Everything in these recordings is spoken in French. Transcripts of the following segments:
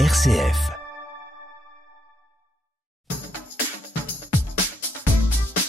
RCF.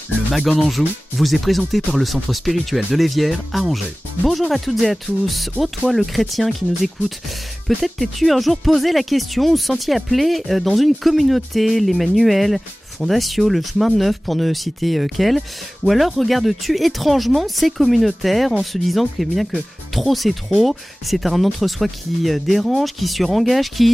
Le Mag en Anjou vous est présenté par le Centre spirituel de l'Évière à Angers. Bonjour à toutes et à tous. Ô toi le chrétien qui nous écoute, peut-être t'es-tu un jour posé la question ou senti appelé euh, dans une communauté, l'Emmanuel, Fondatio, le chemin de neuf pour ne citer euh, qu'elle Ou alors regardes-tu étrangement ces communautaires en se disant que bien que trop c'est trop, c'est un entre-soi qui euh, dérange, qui surengage, qui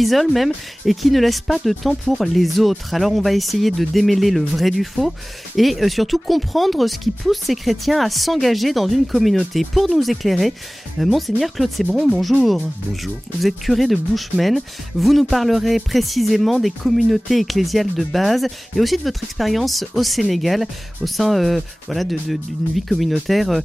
isole même et qui ne laisse pas de temps pour les autres. Alors on va essayer de démêler le vrai du faux et euh, surtout comprendre ce qui pousse ces chrétiens à s'engager dans une communauté. Pour nous éclairer, monseigneur Claude Sébron, bonjour. Bonjour. Vous êtes curé de Bushman. Vous nous parlerez précisément des communautés ecclésiales de base et aussi de votre expérience au Sénégal, au sein euh, voilà, d'une vie communautaire euh,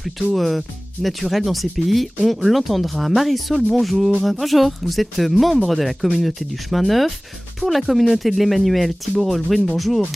plutôt euh, naturelle dans ces pays. On l'entendra. Marisol, bonjour. Bonjour. Vous êtes membre de la communauté du Chemin Neuf. Pour la communauté de l'Emmanuel, Thibault Rochebrune, bonjour.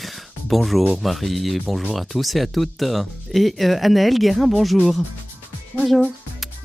Bonjour Marie, bonjour à tous et à toutes. Et Anaëlle Guérin, bonjour. Bonjour.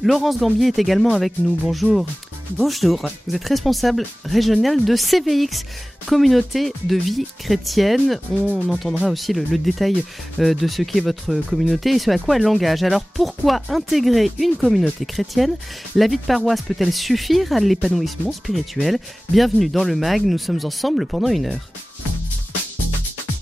Laurence Gambier est également avec nous. Bonjour. Bonjour. Vous êtes responsable régional de CVX, communauté de vie chrétienne. On entendra aussi le, détail euh, de ce qu'est votre communauté et ce à quoi elle engage. Alors pourquoi intégrer une communauté chrétienne? La vie de paroisse peut-elle suffire à l'épanouissement spirituel? Bienvenue dans le MAG, nous sommes ensemble pendant une heure.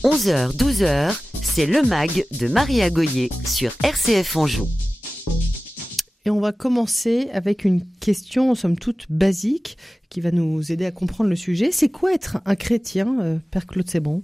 11h, 12h, c'est le MAG de Marie Goyer sur RCF Anjou. Et on va commencer avec une question, somme toute basique, qui va nous aider à comprendre le sujet. C'est quoi être un chrétien, euh, Père Claude Sébon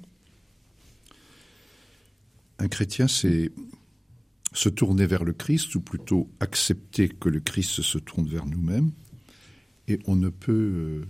Un chrétien, c'est se tourner vers le Christ, ou plutôt accepter que le Christ se tourne vers nous-mêmes. Et on ne peut euh,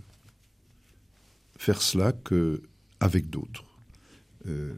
faire cela qu'avec d'autres. Euh,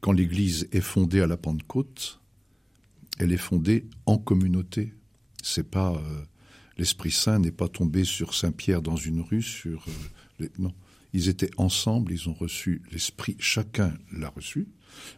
quand l'Église est fondée à la Pentecôte, elle est fondée en communauté. C'est pas euh, l'Esprit Saint n'est pas tombé sur Saint Pierre dans une rue. Sur euh, non, ils étaient ensemble. Ils ont reçu l'Esprit. Chacun l'a reçu,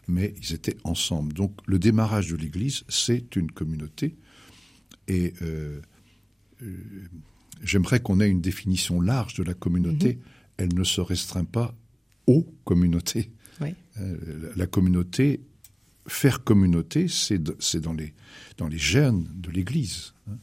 mais ils étaient ensemble. Donc le démarrage de l'Église, c'est une communauté. Et euh, j'aimerais qu'on ait une définition large de la communauté. Mm-hmm. Elle ne se restreint pas aux communautés. la communauté faire communauté, c'est dans les, dans les gènes de l'Église. Hein.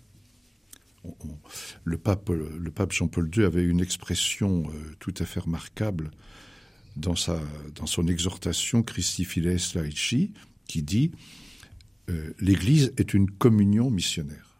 le, pape, Jean-Paul II avait une expression euh, tout à fait remarquable dans, sa, son exhortation Christi Fides Laici, qui dit euh, L'Église est une communion missionnaire.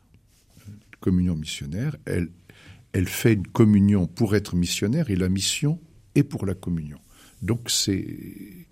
communion missionnaire, elle, elle fait une communion pour être missionnaire et la mission est pour la communion. Donc c'est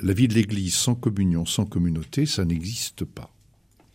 la vie de l'Église sans communion, sans communauté, ça n'existe pas.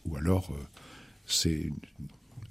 Ou alors, euh, c'est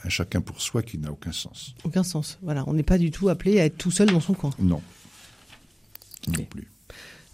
un chacun pour soi qui n'a aucun sens. Aucun sens. Voilà, on n'est pas du tout appelé à être tout seul dans son coin. Non. Non plus.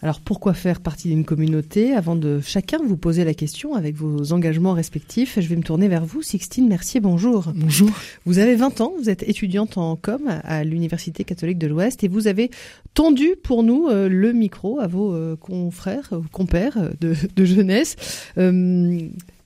Alors pourquoi faire partie d'une communauté Avant de chacun vous poser la question avec vos engagements respectifs, je vais me tourner vers vous. Sixtine Mercier, bonjour. Bonjour. Vous avez 20 ans, vous êtes étudiante en com à l'Université catholique de l'Ouest et vous avez tendu pour nous euh, le micro à vos euh, confrères, compères de, de jeunesse.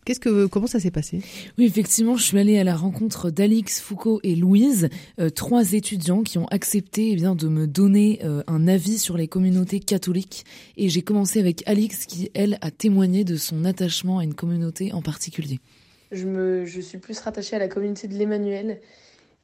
Qu'est-ce que, comment ça s'est passé? Oui, effectivement, je suis allée à la rencontre d'Alix, Foucault et Louise, euh, trois étudiants qui ont accepté eh bien, de me donner euh, un avis sur les communautés catholiques. Et j'ai commencé avec Alix qui, elle, a témoigné de son attachement à une communauté en particulier. Je, me, je suis plus rattachée à la communauté de l'Emmanuel.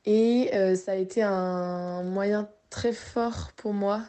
Et euh, ça a été un moyen très fort pour moi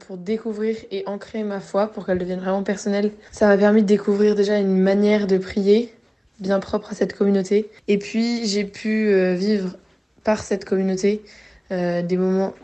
pour découvrir et ancrer ma foi, pour qu'elle devienne vraiment personnelle. Ça m'a permis de découvrir déjà une manière de prier bien propre à cette communauté. Et puis j'ai pu euh, vivre par cette communauté euh, des moments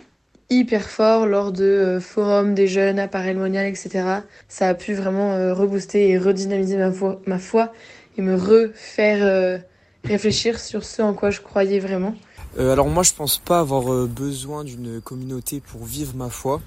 hyper forts lors de euh, forums des jeunes à Paray-le-Monial, etc. Ça a pu vraiment rebooster et redynamiser ma foi et me refaire réfléchir sur ce en quoi je croyais vraiment. Alors moi je pense pas avoir besoin d'une communauté pour vivre ma foi.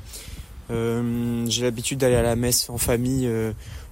J'ai l'habitude d'aller à la messe en famille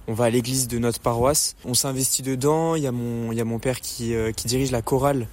on va à l'église de notre paroisse. On s'investit dedans. Il y a mon, il y a mon père qui, euh, qui dirige la chorale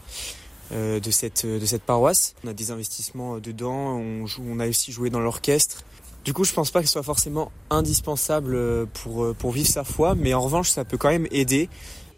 euh, de, cette, de cette paroisse. On a des investissements dedans. On, joue, on a aussi joué dans l'orchestre. Du coup, je pense pas que ce soit forcément indispensable pour, pour vivre sa foi, mais en revanche, ça peut quand même aider.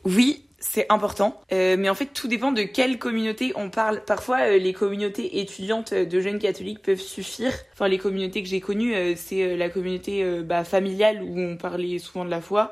Oui, c'est important. Euh, mais en fait, tout dépend de quelle communauté on parle. Parfois, euh, les communautés étudiantes de jeunes catholiques peuvent suffire. Enfin, les communautés que j'ai connues, c'est la communauté bah, familiale où on parlait souvent de la foi.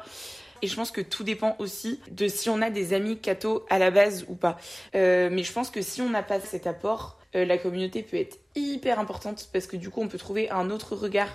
Et je pense que tout dépend aussi de si on a des amis cathos à la base ou pas. mais je pense que si on n'a pas cet apport, la communauté peut être hyper importante parce que du coup, on peut trouver un autre regard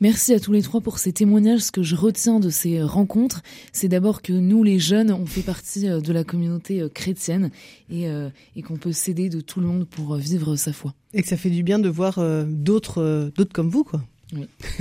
Merci à tous les trois pour ces témoignages. Ce que je retiens de ces rencontres, c'est d'abord que nous, les jeunes, on fait partie euh, de la communauté euh, chrétienne et, euh, et qu'on peut s'aider de tout le monde pour vivre sa foi. Et que ça fait du bien de voir d'autres, d'autres comme vous, quoi. Oui.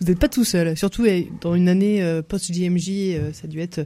vous n'êtes pas tout seul, surtout dans une année post-JMJ, ça a dû être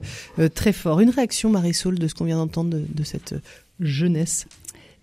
très fort. Une réaction, Marisol, de ce qu'on vient d'entendre de, de cette jeunesse?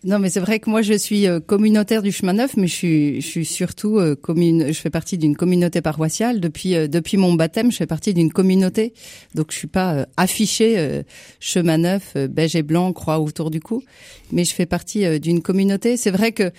Non, mais c'est vrai que moi je suis euh, communautaire du chemin neuf, mais je suis, je suis surtout euh, commune. Je fais partie d'une communauté paroissiale depuis euh, depuis mon baptême. Je fais partie d'une communauté, donc je suis pas affichée chemin neuf, beige et blanc, croix autour du cou, mais je fais partie d'une communauté. C'est vrai que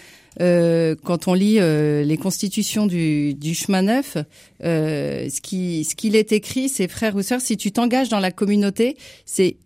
quand on lit les constitutions du, du chemin neuf, ce qui ce qu'il est écrit, c'est frères ou sœurs, si tu t'engages dans la communauté, c'est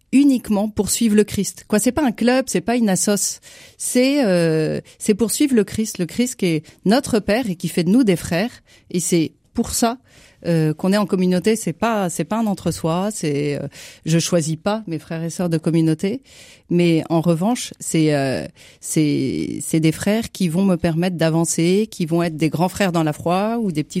uniquement pour suivre le Christ. Quoi, c'est pas un club, c'est pas une assoce. C'est euh, c'est pour suivre le Christ, le Christ qui est notre père et qui fait de nous des frères. Et c'est pour ça euh, qu'on est en communauté. C'est pas c'est pas un entre-soi. C'est euh, je choisis pas mes frères et sœurs de communauté, mais en revanche, c'est euh, c'est c'est des frères qui vont me permettre d'avancer, qui vont être des grands frères dans la foi ou des petits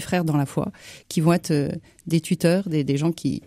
frères dans la foi, qui vont être euh, des tuteurs, des des gens qui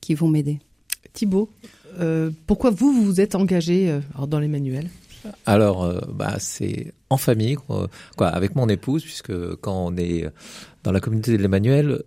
qui vont m'aider. Thibaut, euh, pourquoi vous, vous êtes engagé euh, dans les manuels alors, euh, bah, c'est en famille, avec mon épouse, puisque quand on est dans la communauté de l'Emmanuel,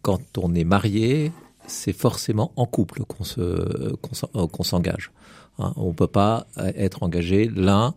quand on est marié, c'est forcément en couple qu'on se qu'on s'engage. Hein. on peut pas être engagé l'un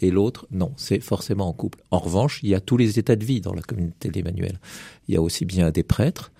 et l'autre, non, c'est forcément en couple. En revanche, il y a tous les états de vie dans la communauté de l'Emmanuel. Il y a aussi bien des prêtres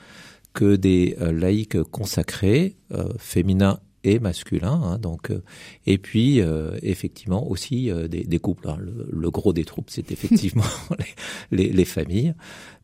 que des laïcs consacrés, féminins et masculin. Hein, donc, euh, et puis euh, effectivement aussi euh, des, des, couples. Hein. Le, gros des troupes, c'est effectivement les, les, familles,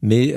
mais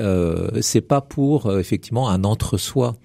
c'est pas pour effectivement un entre-soi.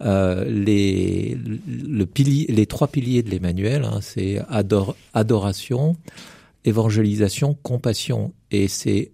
les, le pilier, les trois piliers de l'Emmanuel, hein, c'est ador, adoration, évangélisation, compassion, et c'est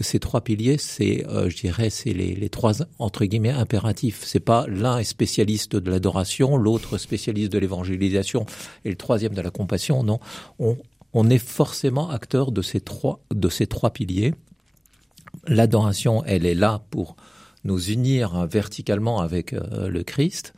ces trois piliers, c'est, euh, je dirais, c'est les, trois entre guillemets impératifs. C'est pas l'un est spécialiste de l'adoration, l'autre spécialiste de l'évangélisation et le troisième de la compassion. Non, on, est forcément acteur de ces trois de ces trois piliers. L'adoration, elle est là pour nous unir hein, verticalement avec euh, le Christ.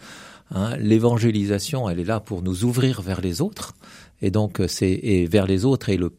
Hein. L'évangélisation, elle est là pour nous ouvrir vers les autres. Et donc, c'est et vers les autres et le,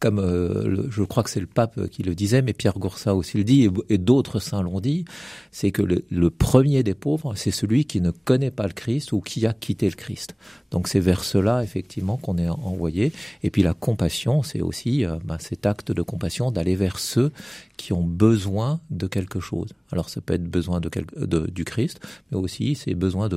comme euh, je crois que c'est le pape qui le disait, mais Pierre Goursat aussi le dit, et, d'autres saints l'ont dit, c'est que le, premier des pauvres, c'est celui qui ne connaît pas le Christ ou qui a quitté le Christ. Donc c'est vers cela effectivement qu'on est envoyé. Et puis la compassion, c'est aussi bah, cet acte de compassion d'aller vers ceux qui ont besoin de quelque chose. Alors ça peut être besoin de, de du Christ, mais aussi c'est besoin de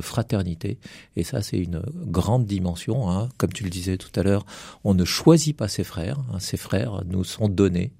fraternité. Et ça c'est une grande dimension. Hein. Comme tu le disais tout à l'heure, on ne choisit pas ses frères. Hein ses frères nous sont donnés,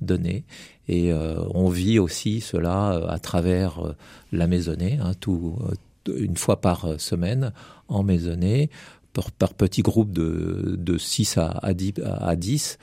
donnés, et euh, on vit aussi cela euh, à travers euh, la maisonnée, hein, tout, une fois par semaine en maisonnée, par, par petits groupes de, de 6 à, à, 10, à 10,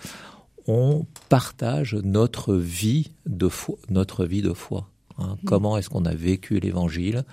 on partage notre vie de foi. Notre vie de foi hein. mmh. Comment est-ce qu'on a vécu l'Évangile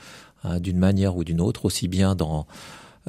hein, d'une manière ou d'une autre, aussi bien dans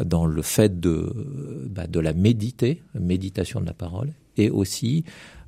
dans le fait de, bah, de la méditer, méditation de la parole, et aussi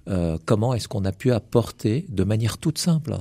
euh, comment est-ce qu'on a pu apporter de manière toute simple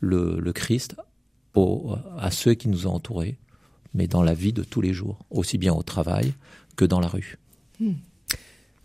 le, le Christ au, à ceux qui nous ont entourés, mais dans la vie de tous les jours, aussi bien au travail que dans la rue. Hmm.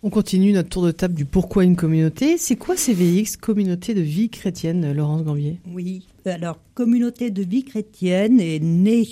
On continue notre tour de table du pourquoi une communauté. C'est quoi CVX, communauté de vie chrétienne, Laurence Gambier? Oui, alors communauté de vie chrétienne est née,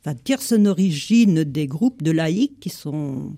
enfin tire son origine des groupes de laïcs qui sont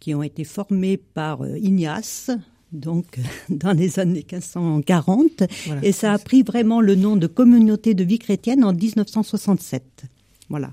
qui ont été formés par euh, Ignace, donc dans les années 1540, et ça a pris vraiment le nom de communauté de vie chrétienne en 1967. Voilà.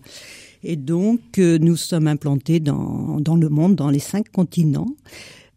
Et donc euh, nous sommes implantés dans, dans le monde, dans les cinq continents.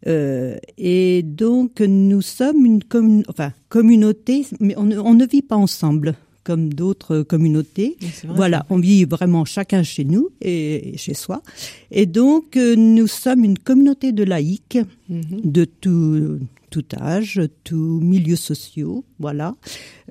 Euh, et donc nous sommes une enfin, communauté, mais on ne vit pas ensemble comme d'autres communautés. voilà, on vit vraiment chacun chez nous et chez soi. Et donc, euh, nous sommes une communauté de laïcs mhm. de tout, tout âge, tous milieux sociaux. Voilà.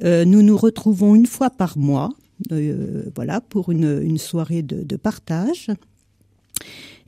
Euh, nous nous retrouvons une fois par mois, euh, voilà, pour une, une soirée de, de partage.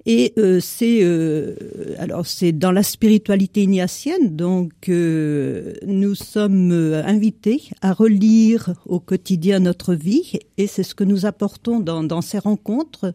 Et euh, c'est euh, alors c'est dans la spiritualité ignatienne, donc euh, nous sommes invités à relire au quotidien notre vie, et c'est ce que nous apportons dans, dans ces rencontres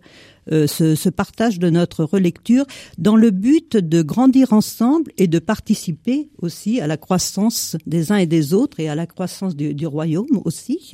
euh, ce, ce, partage de notre relecture dans le but de grandir ensemble et de participer aussi à la croissance des uns et des autres et à la croissance du, du royaume aussi.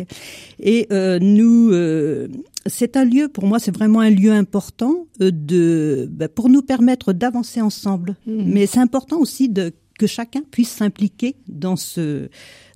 Et euh, nous, euh, c'est un lieu, pour moi, c'est vraiment un lieu important de, ben, pour nous permettre d'avancer ensemble. Mmh. Mais c'est important aussi de que chacun puisse s'impliquer dans ce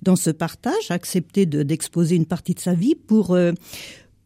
dans ce partage, accepter d'exposer une partie de sa vie pour euh,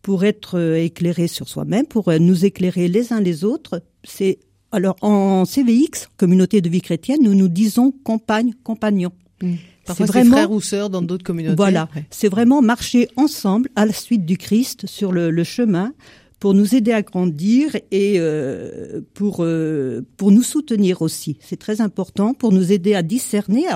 pour être euh, éclairé sur soi-même, pour euh, nous éclairer les uns les autres. C'est alors en CVX, communauté de vie chrétienne, nous nous disons compagne, compagnon. Mmh. Parfois c'est vraiment frère ou sœur dans d'autres communautés. Voilà, c'est vraiment marcher ensemble à la suite du Christ sur le, le chemin pour nous aider à grandir et euh, pour euh, pour nous soutenir aussi. C'est très important pour nous aider à discerner, à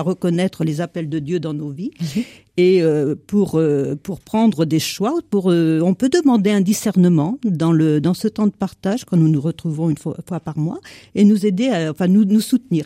reconnaître les appels de Dieu dans nos vies mmh. Et euh, pour euh, pour prendre des choix. Pour euh, on peut demander un discernement dans le dans ce temps de partage quand nous nous retrouvons une fois, fois par mois et nous aider, à, enfin nous nous soutenir.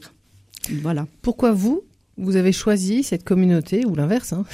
Voilà. Pourquoi vous vous avez choisi cette communauté ou l'inverse hein?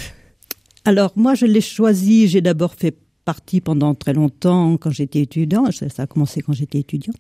Alors moi je l'ai choisi, j'ai d'abord fait partie pendant très longtemps, quand j'étais étudiant, ça, a commencé quand j'étais étudiante,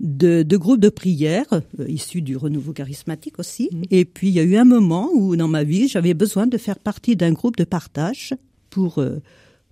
de, de groupes de prière euh, issus du renouveau charismatique aussi. Mmh. Et puis il y a eu un moment où dans ma vie, j'avais besoin de faire partie d'un groupe de partage pour euh,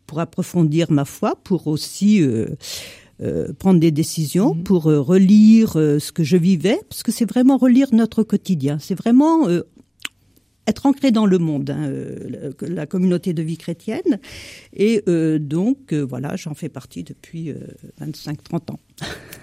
pour approfondir ma foi, pour aussi euh, euh, prendre des décisions, mmh. pour euh, relire euh, ce que je vivais, parce que c'est vraiment relire notre quotidien. C'est vraiment être ancré dans le monde, hein, euh, la communauté de vie chrétienne. Et euh, donc, euh, voilà, j'en fais partie depuis 25-30 ans.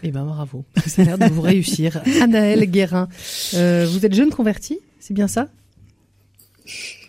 Eh ben bravo, ça a l'air de vous réussir. Anaëlle Guérin, vous êtes jeune convertie, c'est bien ça?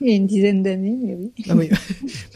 Il y a une dizaine d'années, mais oui. Ah oui.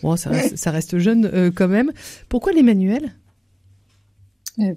bon, ça reste, ça reste jeune quand même. Pourquoi l'Emmanuel?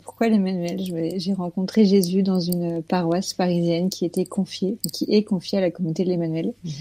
Pourquoi l'Emmanuel? J'ai rencontré Jésus dans une paroisse parisienne qui était confiée, qui est confiée à la communauté de l'Emmanuel. Mhm.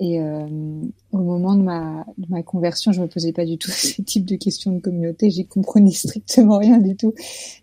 Et euh, au moment de ma, de ma conversion, je me posais pas du tout ce type de questions de communauté. J'y comprenais strictement rien du tout.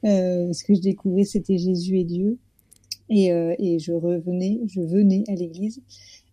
Euh, ce que je découvrais, c'était Jésus et Dieu. Et, euh, et je revenais, je venais à l'église.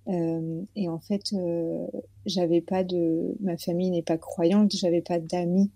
Euh, et en fait, euh, j'avais pas de, ma famille n'est pas croyante, j'avais pas d'amis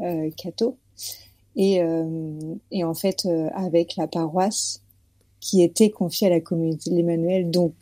euh, catho. Et, euh, et en fait, euh, avec la paroisse qui était confiée à la communauté de l'Emmanuel, donc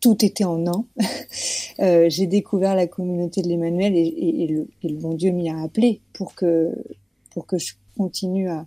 tout était en un. euh, j'ai découvert la communauté de l'Emmanuel et, et, et, le, et, le, bon Dieu m'y a appelé pour que pour que je continue à,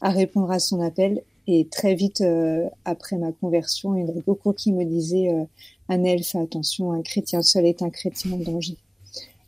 à répondre à son appel. Et très vite euh, après ma conversion, il y avait beaucoup qui me disaient euh, Annelle, fais attention, un chrétien seul est un chrétien en danger.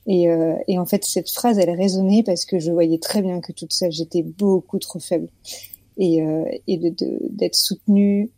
Et, euh, et, en fait, cette phrase, elle résonnait parce que je voyais très bien que toute seule, j'étais beaucoup trop faible. Et, euh, et d'être de, de, soutenue,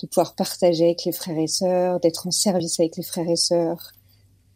de pouvoir partager avec les frères et sœurs, d'être en service avec les frères et sœurs,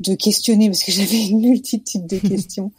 de questionner parce que j'avais une multitude de questions.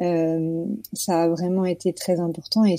euh, ça a vraiment été très important. Et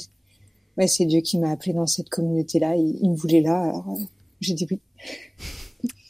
ouais, c'est Dieu qui m'a appelé dans cette communauté-là. Il, il, me voulait là. Alors, euh, j'ai dit oui.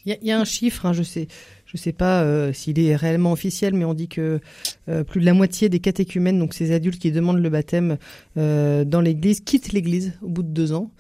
Il y, y, a un chiffre, hein, je sais je ne sais pas euh, s'il est réellement officiel, mais on dit que euh, plus de la moitié des catéchumènes, donc ces adultes qui demandent le baptême euh, dans l'Église, quittent l'Église au bout de deux ans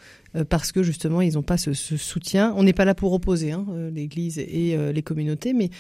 parce que justement ils n'ont pas ce, soutien. On n'est pas là pour opposer hein, l'Église et les communautés, mais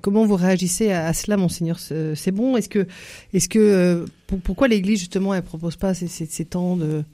comment vous réagissez à, cela, monseigneur C'est bon Est-ce que, est-ce que pour, pourquoi l'Église justement elle propose pas ces, temps de,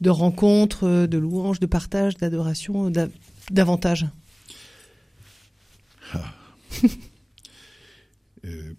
de rencontres, de louanges, de partage, d'adoration, davantage? euh,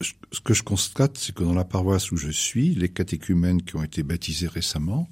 ce que je constate, c'est que dans la paroisse où je suis, les catéchumènes qui ont été baptisés récemment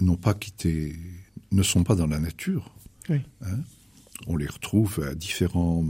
n'ont pas quitté, ne sont pas dans la nature. Oui. Hein On les retrouve à différents.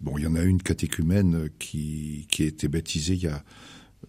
Bon, il y en a une catéchumène qui, qui a été baptisée il y a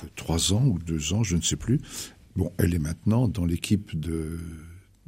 euh, trois ans ou deux ans, je ne sais plus. Bon, elle est maintenant dans l'équipe de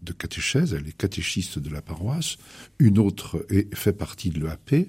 de catéchèse, elle est catéchiste de la paroisse, une autre est, fait partie de l'EAP,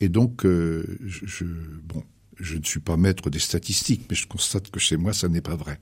et donc euh, je, je, bon, je ne suis pas maître des statistiques, mais je constate que chez moi, ça n'est pas vrai.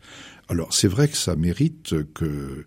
Alors, c'est vrai que ça mérite que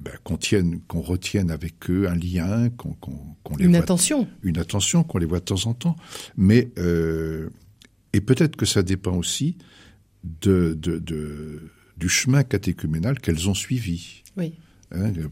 ben, qu'on tienne, qu'on retienne avec eux un lien, qu'on qu'on les Une voit- attention. une attention, qu'on les voit de temps en temps. Mais euh, et peut-être que ça dépend aussi de, de, de- du chemin catéchuménal qu'elles ont suivi. Oui. Hein, euh,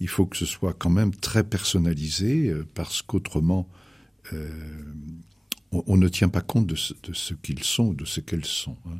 il faut que ce soit quand même très personnalisé euh, parce qu'autrement, euh, on, on ne tient pas compte de ce, qu'ils sont ou de ce qu'elles sont. hein.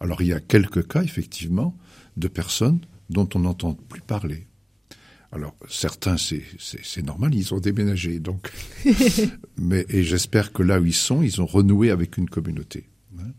Alors il y a quelques cas, effectivement, de personnes dont on n'entend plus parler. Alors certains, c'est normal, ils ont déménagé, donc. Mais et j'espère que là où ils sont, ils ont renoué avec une communauté. hein.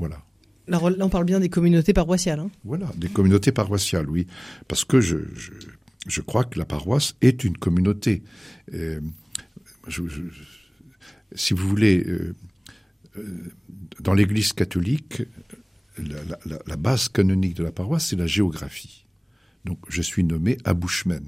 Voilà. Là, on parle bien des communautés paroissiales. hein. Voilà, des communautés paroissiales, oui. Parce que je, je, je crois que la paroisse est une communauté. Euh, si vous voulez, euh, euh, dans l'Église catholique, la, base canonique de la paroisse, c'est la géographie. Donc je suis nommé à Bushmen.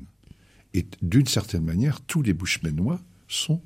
Et d'une certaine manière, tous les Bushmenois sont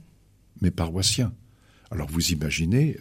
mes paroissiens. Alors vous imaginez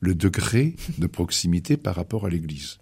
le degré de proximité par rapport à l'Église.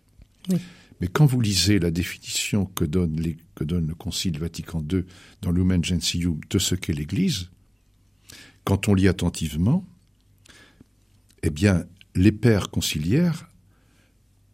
Oui. Mais quand vous lisez la définition que donne, les- que donne le Concile Vatican II dans Lumen Gentium de ce qu'est l'Église, quand on lit attentivement, eh bien, les pères conciliaires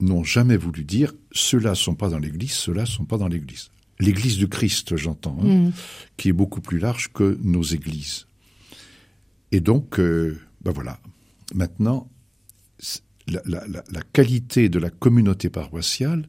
n'ont jamais voulu dire ceux-là sont pas dans l'Église, ceux-là sont pas dans l'Église. L'Église de Christ, j'entends, hein, Mhm. qui est beaucoup plus large que nos églises. Et donc, euh, ben voilà. Maintenant, la, la- la- la qualité de la communauté paroissiale,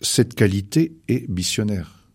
cette qualité est missionnaire.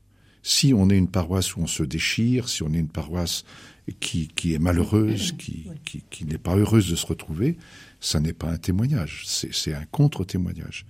Si on est une paroisse où on se déchire, si on est une paroisse qui, qui est malheureuse, qui, qui, qui n'est pas heureuse de se retrouver, ça n'est pas un témoignage, c'est un contre-témoignage.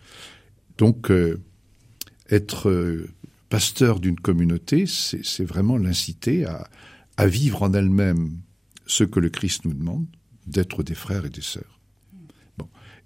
Donc, euh, être euh, pasteur d'une communauté, c'est c'est vraiment l'inciter à, à vivre en elle-même ce que le Christ nous demande, d'être des frères et des sœurs.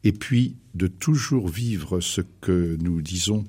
Et puis, de toujours vivre ce que nous disons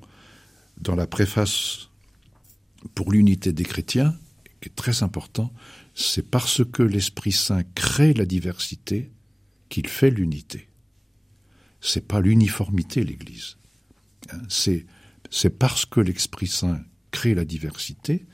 dans la préface pour l'unité des chrétiens, qui est très important, c'est parce que l'Esprit Saint crée la diversité qu'il fait l'unité. C'est pas l'uniformité, l'Église. Hein, c'est c'est parce que l'Esprit Saint crée la diversité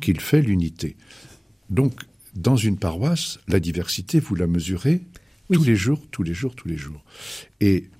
qu'il fait l'unité. Donc, dans une paroisse, la diversité, vous la mesurez tous les jours, tous les jours, tous les jours. Et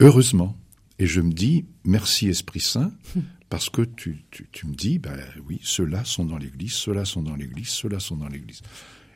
heureusement, et je me dis, merci Esprit Saint, parce que tu, tu, tu me dis, ben oui, ceux-là sont dans l'Église, ceux-là sont dans l'Église, ceux-là sont dans l'Église.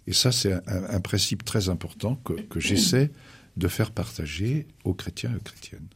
Et ça, c'est un principe très important que, que j'essaie de faire partager aux chrétiens et aux chrétiennes.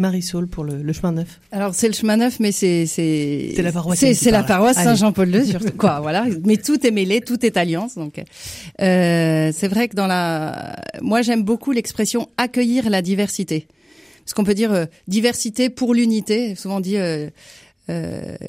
Marisol pour le, le chemin neuf. Alors c'est le chemin neuf, mais c'est c'est C'est la paroisse c'est qui c'est la parle. paroisse Allez. Saint-Jean-Paul II surtout quoi. Voilà, mais tout est mêlé, tout est alliance. Donc euh, c'est vrai que dans la, moi j'aime beaucoup l'expression accueillir la diversité, parce qu'on peut dire euh, diversité pour l'unité. Souvent on dit euh,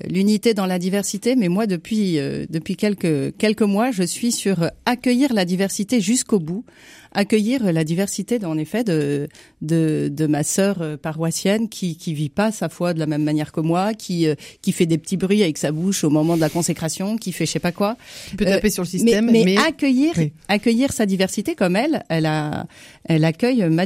l'unité dans la diversité, mais moi depuis depuis quelques quelques mois, je suis sur accueillir la diversité jusqu'au bout, accueillir la diversité en effet de de, de ma sœur euh, paroissienne qui qui vit pas sa foi de la même manière que moi, qui euh, qui fait des petits bruits avec sa bouche au moment de la consécration, qui fait je sais pas quoi. Qui peut taper sur le système, mais, mais- accueillir Oui. accueillir sa diversité comme elle, elle a elle accueille ma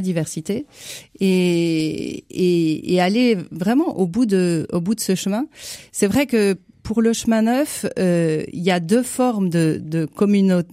diversité et et, et aller vraiment au bout de au bout de ce chemin. C'est vrai que pour le chemin neuf, euh, il y a deux formes de, de communauté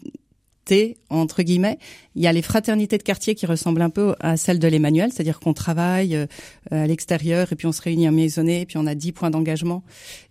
entre guillemets. Il y a les fraternités de quartier qui ressemblent un peu à celles de l'Emmanuel, c'est-à-dire qu'on travaille euh, à l'extérieur et puis on se réunit à maisonnée et puis on a 10 points d'engagement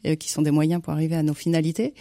euh, qui sont des moyens pour arriver à nos finalités.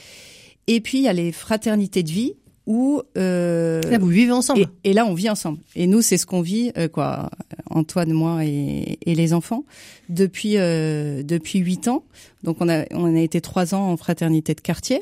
Et puis il y a les fraternités de vie où euh, Là, vous vivez ensemble. et, et là on vit ensemble. Et nous c'est ce qu'on vit euh, quoi, Antoine, moi et, et les enfants depuis euh, depuis huit ans. Donc on a on a été trois ans en fraternité de quartier.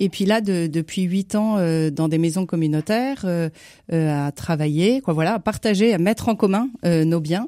Et puis là, de, depuis huit ans, euh, dans des maisons communautaires, euh, euh, à travailler, quoi, voilà, à partager, à mettre en commun nos biens.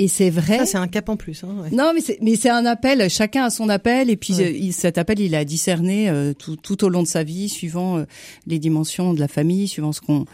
Euh, et c'est vrai. Ça, c'est un cap en plus. Hein, ouais. Non, mais c'est mais c'est un appel. Chacun a son appel, et puis ouais. il, cet appel, il a discerné euh, tout, tout au long de sa vie, suivant euh, les dimensions de la famille, suivant ce qu'on.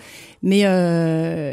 Mais euh,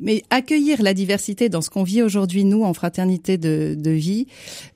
mais accueillir la diversité dans ce qu'on vit aujourd'hui nous en fraternité de, de vie,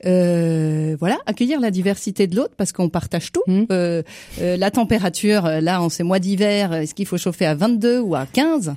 euh, voilà, accueillir la diversité de l'autre parce qu'on partage tout. Mmh. la température, là, en ces mois d'hiver, est-ce qu'il faut chauffer à 22 ou à 15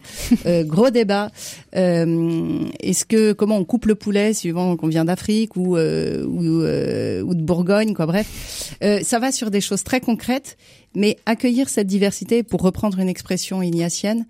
Gros débat. est-ce que comment on coupe le poulet suivant qu'on vient d'Afrique ou euh, euh, ou, de Bourgogne, quoi. Bref, euh, ça va sur des choses très concrètes, mais accueillir cette diversité, pour reprendre une expression ignatienne,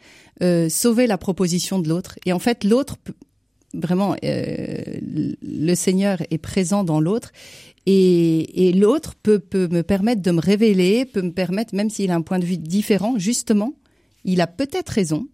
sauver la proposition de l'autre. Et en fait, l'autre, vraiment, le Seigneur est présent dans l'autre. Et, l'autre peut me permettre de me révéler, peut me permettre, même s'il a un point de vue différent, justement, il a peut-être raison,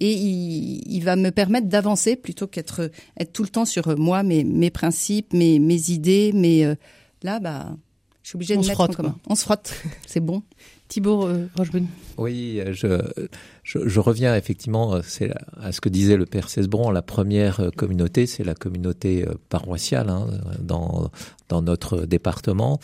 et il, il, va me permettre d'avancer plutôt qu'être être tout le temps sur moi, mes, mes principes, mes, mes idées. Mais euh, là, bah, je suis obligée de On mettre frotte, en commun. quoi. On se frotte, c'est bon. Thibault euh, Rochebonne. Oui, je, je, je, reviens effectivement à ce que disait le père Cesbron. La première communauté, c'est la communauté paroissiale hein, dans, dans notre département.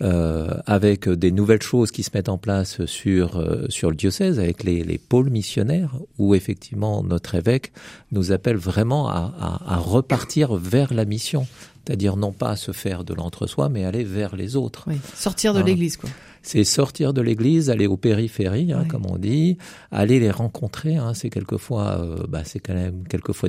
Euh, avec des nouvelles choses qui se mettent en place sur euh, sur le diocèse, avec les, les pôles missionnaires, où effectivement notre évêque nous appelle vraiment à, à, à repartir vers la mission, c'est-à-dire non pas à se faire de l'entre-soi, mais aller vers les autres. Oui, sortir de Hein. l'église, quoi. C'est sortir de l'église, aller aux périphéries, hein, comme on dit, aller les rencontrer. Hein, c'est quelquefois, euh, bah, c'est quand même quelquefois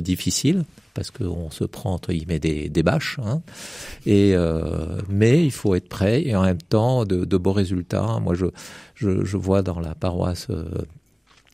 difficile parce qu'on se prend entre guillemets des, des bâches. Hein, et euh, mais il faut être prêt et en même temps de, de beaux résultats. Moi, je, je, je vois dans la paroisse euh,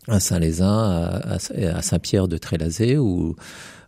à Saint-Lézin, à, à- à Saint-Pierre de Trélazé, où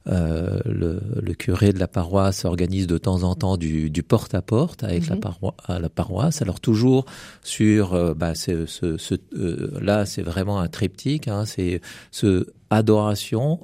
euh, le, le curé de la paroisse organise de temps en temps du, du porte-à-porte avec la, Mhm. paroi- à la paroisse. Alors toujours sur, euh, bah, c'est- ce, ce, euh, là c'est vraiment un triptyque, hein, c'est ce adoration,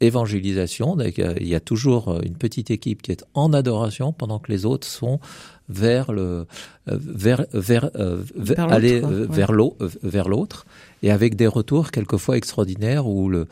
évangélisation. Il y a toujours euh, une petite équipe qui est en adoration pendant que les autres sont vers le vers vers, vers- aller ouais. vers l'au- vers l'autre et avec des retours quelquefois extraordinaires où le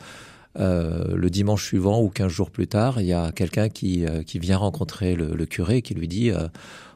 le dimanche suivant ou 15 jours plus tard, il y a quelqu'un qui, euh, qui vient rencontrer le, le curé et qui lui dit euh,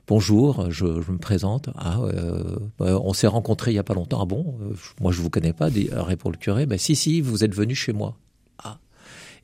Bonjour, je, je me présente. Ah, euh, euh, on s'est rencontrés il y a pas longtemps. Ah bon Euh, Moi, je vous connais pas. Euh, répond le curé. Ben si, si, vous êtes venu chez moi. Ah.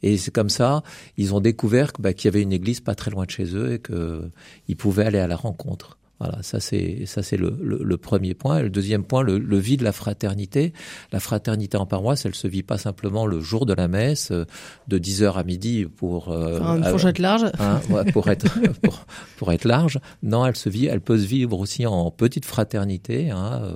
Et c'est comme ça, ils ont découvert bah, qu'il y avait une église pas très loin de chez eux et que ils pouvaient aller à la rencontre. Voilà, ça c'est ça c'est le, le, le premier point. Et le deuxième point, le, le vie de la fraternité. La fraternité en paroisse, elle se vit pas simplement le jour de la messe, euh, de 10h à midi pour euh, une euh, large. hein, ouais, pour être pour, pour être large. Non, elle se vit, elle peut se vivre aussi en petite fraternité, hein, euh,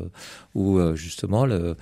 où justement le,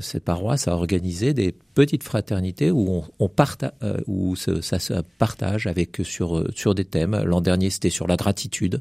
cette paroisse a organisé des petites fraternités où on, on parta, euh, où ça se partage avec sur sur des thèmes. L'an dernier, c'était sur la gratitude.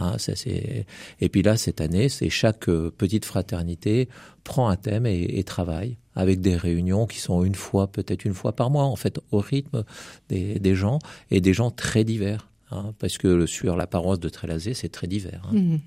Hein, ça, c'est et puis là cette année, c'est chaque euh, petite fraternité prend un thème et, et travaille avec des réunions qui sont une fois, peut-être une fois par mois, en fait, au rythme des, des gens et des gens très divers. hein, parce que sur la paroisse de Trélazé, c'est très divers. hein.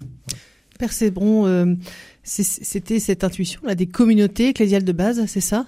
Cébron, euh, c'était cette intuition là des communautés ecclésiales de base, c'est ça?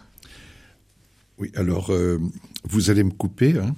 Oui, alors euh, vous allez me couper. Hein.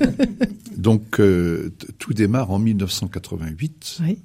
Donc euh, tout démarre en 1988 Oui.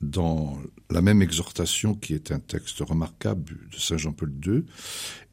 dans la même exhortation qui est un texte remarquable de Saint Jean-Paul II.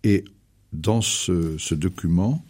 Et dans ce, ce document,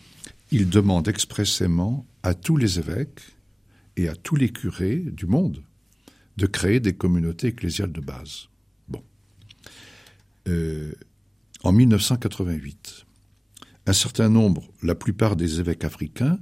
il demande expressément à tous les évêques et à tous les curés du monde de créer des communautés ecclésiales de base. Bon. Euh, en 1988, un certain nombre, la plupart des évêques africains,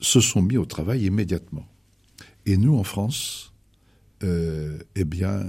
se sont mis au travail immédiatement. Et nous, en France, euh, eh bien,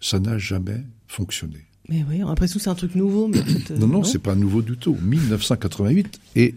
ça n'a jamais fonctionné. Mais oui, on a l'impression que c'est un truc nouveau. Mais euh, non, non, c'est pas nouveau du tout. 1988, et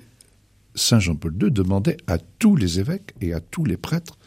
Saint Jean-Paul II demandait à tous les évêques et à tous les prêtres,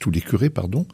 tous les curés, pardon,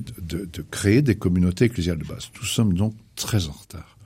de, de- de créer des communautés ecclésiales de base. Nous sommes donc très en retard.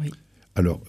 Oui. Alors,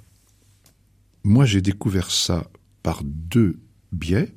moi, j'ai découvert ça par deux biais.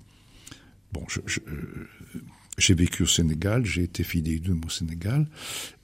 Bon, je- je, j'ai vécu au Sénégal, j'ai été fidéidum au Sénégal,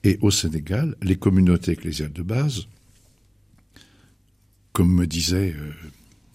et au Sénégal, les communautés ecclésiales de base, comme me disait euh,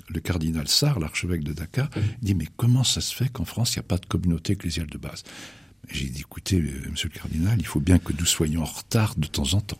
le cardinal Sarr, l'archevêque de Dakar, dit mais comment ça se fait qu'en France il n'y a pas de communauté ecclésiale de base? J'ai dit, écoutez, euh, monsieur le cardinal, il faut bien que nous soyons en retard de temps en temps.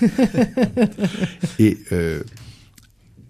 et euh,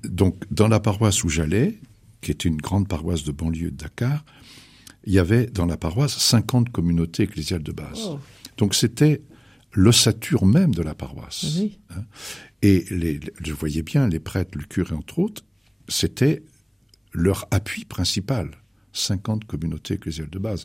donc, dans la paroisse où j'allais, qui est une grande paroisse de banlieue de Dakar, il y avait dans la paroisse 50 communautés ecclésiales de base. Oh. Donc c'était l'ossature même de la paroisse. Oui. Hein. Et les, je voyais bien les prêtres, le curé entre autres, c'était leur appui principal. 50 communautés ecclésiales de base.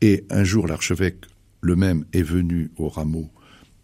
Et un jour, l'archevêque, le même, est venu au rameau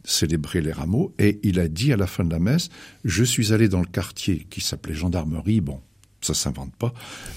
célébrer les rameaux, et il a dit à la fin de la messe, je suis allé dans le quartier qui s'appelait Gendarmerie, bon, ça s'invente pas,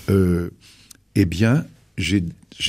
euh, eh bien, j'ai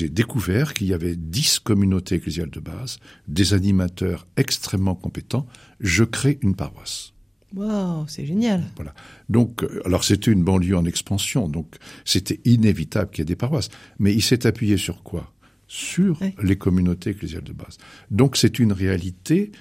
découvert qu'il y avait dix communautés ecclésiales de base, des animateurs extrêmement compétents, je crée une paroisse. Waouh, c'est génial. Voilà. Donc, euh, alors c'était une banlieue en expansion, donc c'était inévitable qu'il y ait des paroisses. Mais il s'est appuyé sur quoi? Sur Ouais. les communautés ecclésiales de base. Donc c'est une réalité.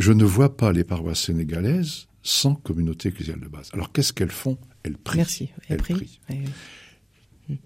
Je ne vois pas les paroisses sénégalaises sans communauté ecclésiale de base. Alors qu'est-ce qu'elles font? Elles prient. Merci. Elles prient.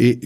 Et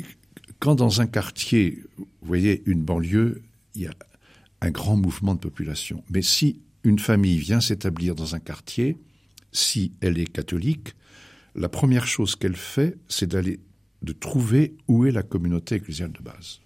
quand dans un quartier, vous voyez, une banlieue, il y a un grand mouvement de population. Mais si une famille vient s'établir dans un quartier, si elle est catholique, la première chose qu'elle fait, c'est d'aller, de trouver où est la communauté ecclésiale de base.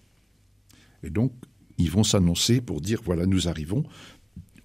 Et donc, ils vont s'annoncer pour dire, voilà, nous arrivons,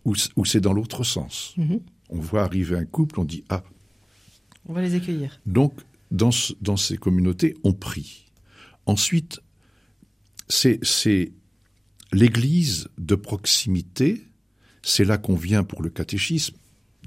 ou, ou c'est dans l'autre sens. Mhm. On voit arriver un couple, on dit, ah, On va les accueillir. donc, dans, ce- dans ces communautés, on prie. Ensuite, c'est l'Église de proximité. C'est là qu'on vient pour le catéchisme.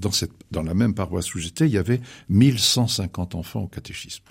Dans, cette, dans la même paroisse où j'étais, il y avait 1150 enfants au catéchisme.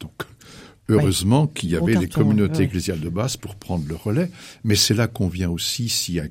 Donc, heureusement qu'il y avait les communautés ouais. ecclésiales de base pour prendre le relais. Mais c'est là qu'on vient aussi si un-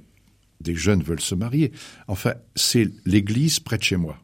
des jeunes veulent se marier. Enfin, c'est l'Église près de chez moi.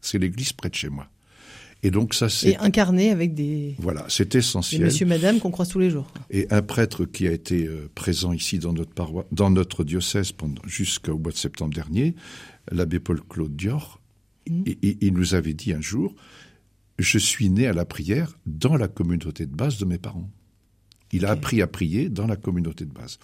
C'est l'Église près de chez moi. Et donc ça, c'est Et incarné avec des, voilà, c'est des essentiel. monsieur, madame qu'on croise tous les jours. Et un prêtre qui a été euh, présent ici dans notre paroisse, dans notre diocèse pendant jusqu'au mois de septembre dernier, l'abbé Paul-Claude Dior, il, il- il nous avait dit un jour Je suis né à la prière dans la communauté de base de mes parents. Il a appris à prier dans la communauté de base.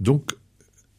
Donc,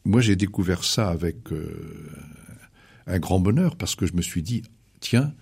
moi, j'ai découvert ça avec euh, un grand bonheur parce que je me suis dit Tiens,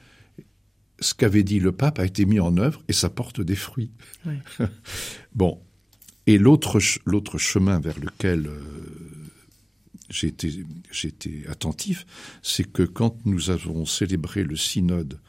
ce qu'avait dit le pape a été mis en œuvre et ça porte des fruits. Ouais. bon. Et l'autre, ch- l'autre chemin vers lequel euh, j'ai été, attentif, c'est que quand nous avons célébré le synode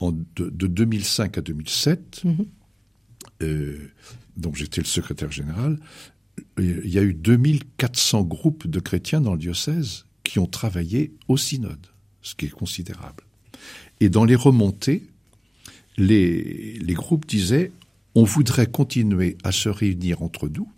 en de, de 2005 à 2007, Mhm. euh, dont j'étais le secrétaire général, il y a eu 2400 groupes de chrétiens dans le diocèse qui ont travaillé au synode, ce qui est considérable. Et dans les remontées, les, les groupes disaient on voudrait continuer à se réunir entre nous,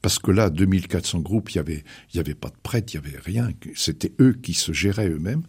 parce que là, 2400 groupes, il n'y avait, y avait pas de prêtres, il n'y avait rien, c'était eux qui se géraient eux-mêmes.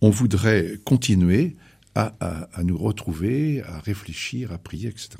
On voudrait continuer à, à- à nous retrouver, à réfléchir, à prier, etc.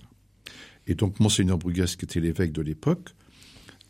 Et donc, Monseigneur Brugas, qui était l'évêque de l'époque,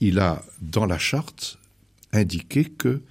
il a, dans la charte, indiqué que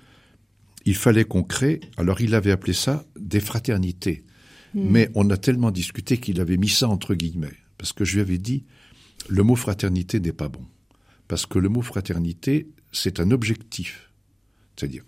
il fallait qu'on crée, alors il avait appelé ça des fraternités. Mais on a tellement discuté qu'il avait mis ça entre guillemets. Parce que je lui avais dit, le mot fraternité n'est pas bon. Parce que le mot fraternité, c'est un objectif. C'est-à-dire,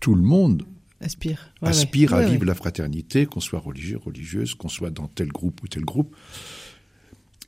tout le monde Aspire. Ouais, aspire ouais. à Ouais, vivre la fraternité, qu'on soit religieux, religieuse, qu'on soit dans tel groupe ou tel groupe.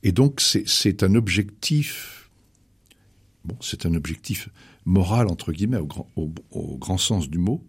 Et donc, c'est un objectif, bon, c'est un objectif moral, entre guillemets, au grand, au- au grand sens du mot.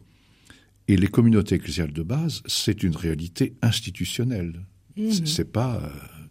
Et les communautés ecclésiales de base, c'est une réalité institutionnelle. C'est- C'est pas euh,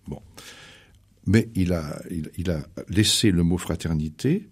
bon. Mais il a, il, il a laissé le mot fraternité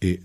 et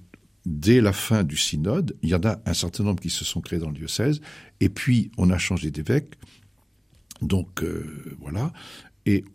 dès la fin du synode, il y en a un certain nombre qui se sont créés dans le diocèse, et puis on a changé d'évêque. Donc euh, voilà, et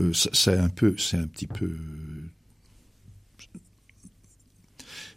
euh, c'est un peu, c'est un petit peu,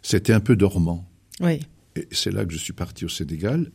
c'était un peu dormant. Oui. Et c'est là que je suis parti au Sénégal.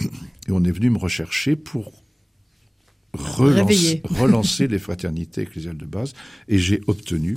Et on est venu me rechercher pour relancer les fraternités ecclésiales de base. Et j'ai obtenu,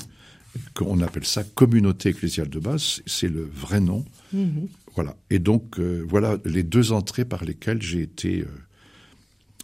qu'on appelle ça communauté ecclésiale de base, c'est le vrai nom. Mhm. Voilà. Et donc, euh, voilà les deux entrées par lesquelles j'ai été euh,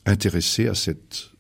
intéressé à cette,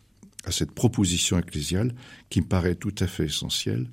à cette proposition ecclésiale qui me paraît tout à fait essentielle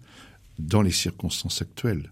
dans les circonstances actuelles.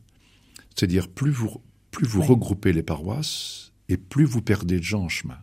C'est-à-dire, plus vous, plus vous regroupez les paroisses et plus vous perdez de gens en chemin.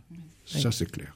Ça, c'est clair.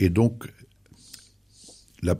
Et donc, la,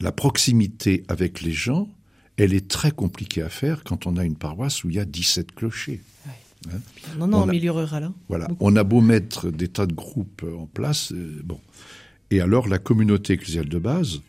la proximité avec les gens, elle est très compliquée à faire quand on a une paroisse où il y a 17 clochers. Hein? Non, non, en milieu rural. Hein. Voilà. On a beau mettre des tas de groupes en place, euh, bon. Et alors, la communauté ecclésiale de base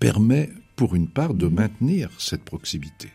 permet, pour une part, de maintenir cette proximité.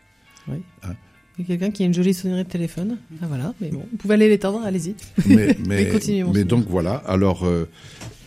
Oui. Hein. il y a quelqu'un qui a une jolie sonnerie de téléphone. Ah, voilà, mais bon, vous pouvez aller l'étendre, allez-y. Mais, mais, mais donc voilà. Alors, euh,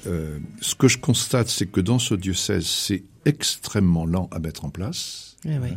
euh, ce que je constate, c'est que dans ce diocèse, c'est extrêmement lent à mettre en place. Eh oui.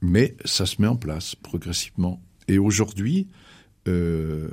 Mais ça se met en place progressivement. Et aujourd'hui, euh,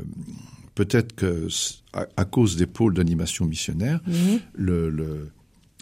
peut-être que à, cause des pôles d'animation missionnaire, mhm.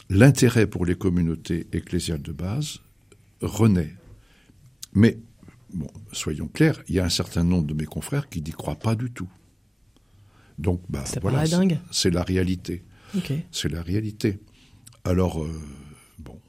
l'intérêt pour les communautés ecclésiales de base renaît. Mais bon, soyons clairs, il y a un certain nombre de mes confrères qui n'y croient pas du tout. Donc, bah, voilà, c'est la réalité. C'est la réalité. Alors, euh, bon.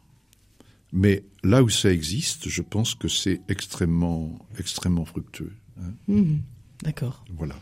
Mais là où ça existe, je pense que c'est extrêmement, extrêmement fructueux. Hein. Mhm. D'accord. Voilà.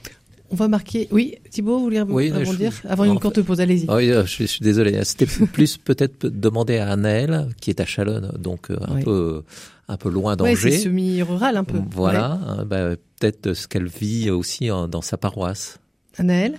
On va marquer. Oui, Thibault, vous voulez oui, rebondir avant une courte pause Allez-y. Oui, euh, je, suis désolé. C'était plus peut-être demander à Anaël, qui est à Chalonne, donc euh, un peu un peu loin d'Angers. c'est semi-rural un peu. Voilà, hein, bah, peut-être ce qu'elle vit aussi dans sa paroisse. Anaël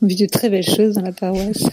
On vit de très belles choses dans la paroisse.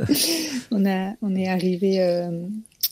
on a, on est arrivé, euh,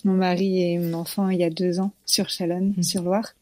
mon mari et mon enfant, il y a deux ans sur Chalonne, mmh. sur Loire.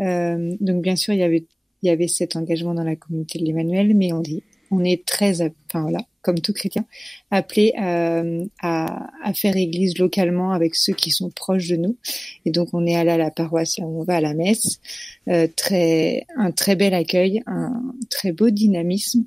Euh, donc bien sûr, il y avait il y avait cet engagement dans la communauté de l'Emmanuel, mais on dit, on est très, enfin voilà, comme tout chrétien, appelé euh, à, à, faire église localement avec ceux qui sont proches de nous. Et donc on est allé à la paroisse, on va à la messe, euh, très, un très bel accueil, un très beau dynamisme,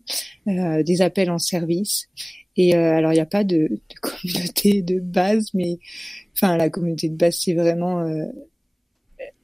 euh, des appels en service. Et euh, alors il n'y a pas de, de, communauté de base, mais enfin la communauté de base c'est vraiment euh,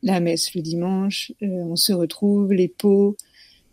la messe le dimanche, euh, on se retrouve, les pots,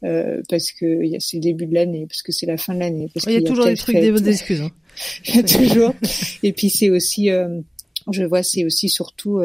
euh, parce que c'est le début de l'année, parce que c'est la fin de l'année. Il y a, toujours des trucs, des excuses. Hein. il y a toujours. Et puis c'est aussi, euh, je vois, c'est aussi surtout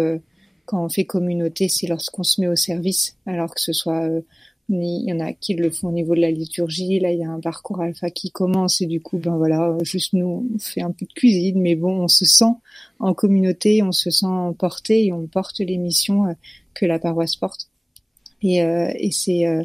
quand on fait communauté, c'est lorsqu'on se met au service, alors que ce soit il y en a qui le font au niveau de la liturgie. Là, il y a un parcours alpha qui commence et du coup, ben voilà, juste nous, on fait un peu de cuisine, mais bon, on se sent en communauté, on se sent porté et on porte les missions que la paroisse porte. Et, euh, et c'est euh,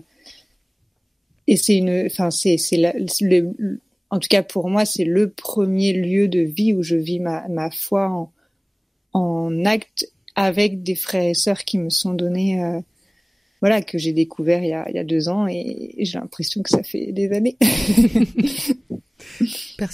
et c'est une, enfin c'est c'est le, en tout cas pour moi c'est le premier lieu de vie où je vis ma ma foi en en acte avec des frères et sœurs qui me sont donnés euh, voilà que j'ai découvert il y a, il y a deux ans et, j'ai l'impression que ça fait des années. Père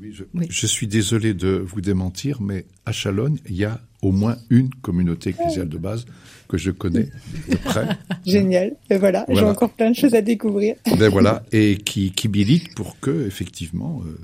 oui, je, je, suis désolé de vous démentir, mais à Chalonne, il y a au moins une communauté ecclésiale de base que je connais de près. Génial. Et voilà, j'ai encore plein de choses à découvrir. Ben voilà, et qui, qui milite pour que, effectivement, euh,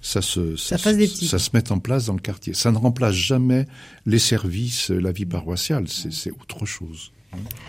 ça se, ça, ça, ça, se mette en place dans le quartier. Ça ne remplace jamais les services, la vie paroissiale, c'est autre chose.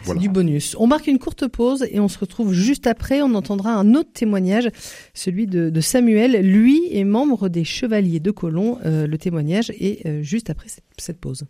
Voilà. du bonus. On marque une courte pause et on se retrouve juste après. On entendra un autre témoignage, celui de, Samuel. Lui est membre des Chevaliers de Colomb. Euh, le témoignage est euh, juste après cette pause.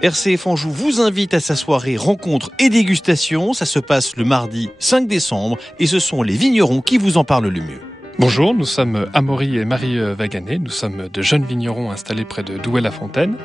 RCF Anjou vous invite à sa soirée rencontre et dégustation. Ça se passe le mardi 5 décembre et ce sont les vignerons qui vous en parlent le mieux. Bonjour, nous sommes Amaury et Marie Vaganet. Nous sommes de jeunes vignerons installés près de Douai-la-Fontaine.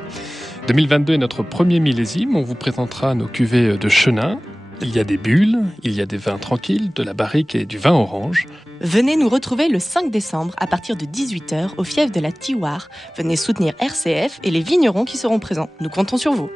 2022 est notre premier millésime. On vous présentera nos cuvées de chenin. Il y a des bulles, il y a des vins tranquilles, de la barrique et du vin orange. Venez nous retrouver le 5 décembre à partir de 18h au fief de la Tiwar. Venez soutenir RCF et les vignerons qui seront présents. Nous comptons sur vous.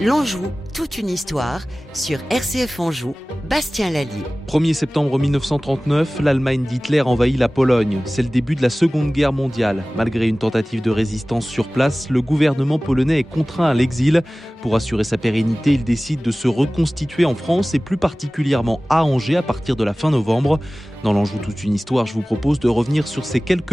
L'Anjou, toute une histoire sur RCF Anjou, Bastien Lallier. 1er septembre 1939, l'Allemagne d'Hitler envahit la Pologne. C'est le début de la Seconde Guerre mondiale. Malgré une tentative de résistance sur place, le gouvernement polonais est contraint à l'exil. Pour assurer sa pérennité, il décide de se reconstituer en France et plus particulièrement à Angers à partir de la fin novembre. Dans l'Anjou toute une histoire, je vous propose de revenir sur ces quelques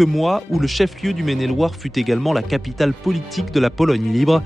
mois où le chef-lieu du Maine-et-Loire fut également la capitale politique de la Pologne libre.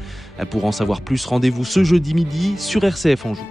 Pour en savoir plus, rendez-vous ce jeudi midi sur RCF Anjou.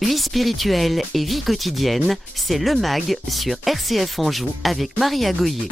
Vie spirituelle et vie quotidienne, c'est le MAG sur RCF Anjou avec Maria Goyer.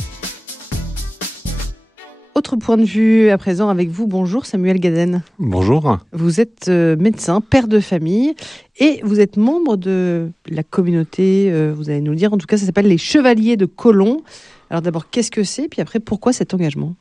Autre point de vue à présent avec vous. Bonjour Samuel Gaden. Bonjour. Vous êtes euh, médecin, père de famille et vous êtes membre de la communauté, euh, vous allez nous le dire, en tout cas ça s'appelle les Chevaliers de Colomb. Alors d'abord, qu'est-ce que c'est? Puis après, pourquoi cet engagement?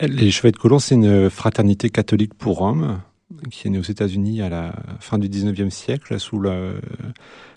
Les Chevaliers de Colomb, c'est une fraternité catholique pour hommes qui est née aux États-Unis à la fin du 19e siècle sous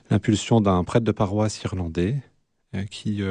l'impulsion d'un prêtre de paroisse irlandais euh, qui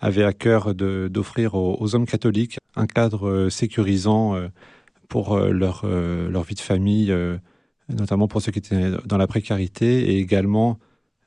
avait à cœur d'offrir aux, hommes catholiques un cadre euh, sécurisant euh, pour euh, leur, leur vie de famille, notamment pour ceux qui étaient dans la précarité, et également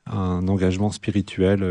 un engagement spirituel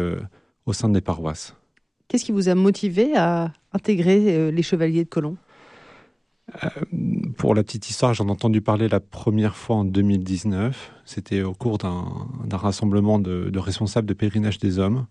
au sein des paroisses. Qu'est-ce qui vous a motivé à intégrer les Chevaliers de Colomb? Pour la petite histoire, j'en ai entendu parler la première fois en 2019. C'était au cours d'un rassemblement de, de, responsables de pèlerinage des hommes.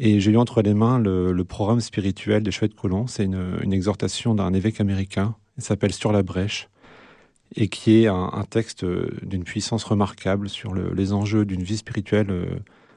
Et j'ai eu entre les mains le, programme spirituel des de Colomb. C'est une, exhortation d'un évêque américain. Il s'appelle Sur la brèche et qui est un, texte d'une puissance remarquable sur les enjeux d'une vie spirituelle euh,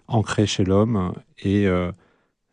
ancrée chez l'homme et euh,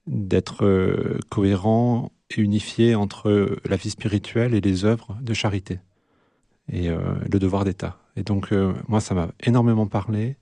d'être euh, cohérent et unifié entre la vie spirituelle et les œuvres de charité et le devoir d'État. Et donc, moi, ça m'a énormément parlé.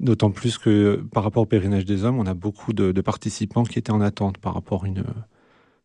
D'autant plus que par rapport au pèlerinage des hommes, on a beaucoup de, participants qui étaient en attente par rapport à une,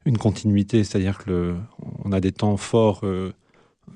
une continuité. C'est-à-dire qu'on a des temps forts euh,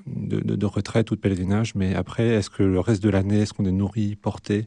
de, retraite ou de pèlerinage, mais après, est-ce que le reste de l'année, est-ce qu'on est nourri, porté?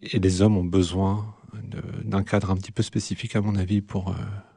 Et les hommes ont besoin d'un cadre un petit peu spécifique, à mon avis, pour, euh,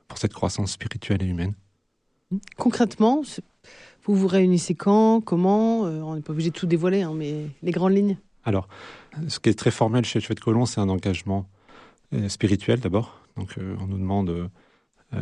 pour cette croissance spirituelle et humaine. Concrètement, vous vous réunissez quand Comment? Euh, On n'est pas obligé de tout dévoiler, hein, mais les grandes lignes alors, ce qui est très formel chez Chouette Colomb, c'est un engagement euh, spirituel d'abord. Donc, euh, on nous demande, euh,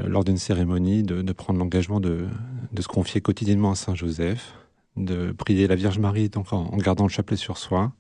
lors d'une cérémonie, de, prendre l'engagement de, se confier quotidiennement à Saint Joseph, de prier la Vierge Marie donc en, gardant le chapelet sur soi,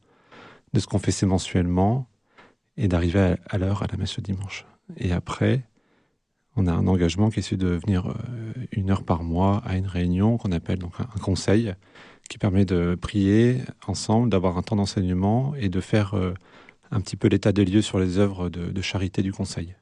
de se confesser mensuellement et d'arriver à, l'heure à la messe le dimanche. Et après, on a un engagement qui est celui de venir une heure par mois à une réunion qu'on appelle donc un conseil qui permet de prier ensemble, d'avoir un temps d'enseignement et de faire euh, un petit peu l'état des lieux sur les œuvres de, charité du Conseil.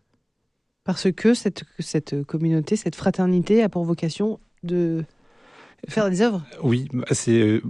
Parce que cette, cette communauté, cette fraternité a pour vocation de faire des œuvres? Oui, bah, c'est, euh,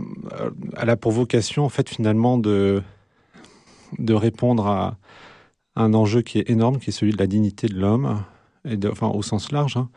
elle a pour vocation, en fait, finalement, de, de répondre à un enjeu qui est énorme, qui est celui de la dignité de l'homme, et enfin, au sens large, hein,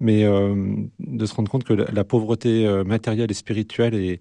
mais euh, de se rendre compte que la, pauvreté euh, matérielle et spirituelle est,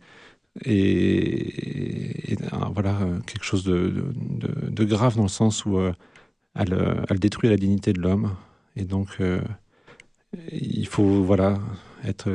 voilà, quelque chose de, grave dans le sens où euh, elle, détruit la dignité de l'homme. Et donc, il faut voilà, être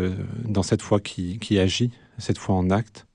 dans cette foi qui, agit, cette foi en acte,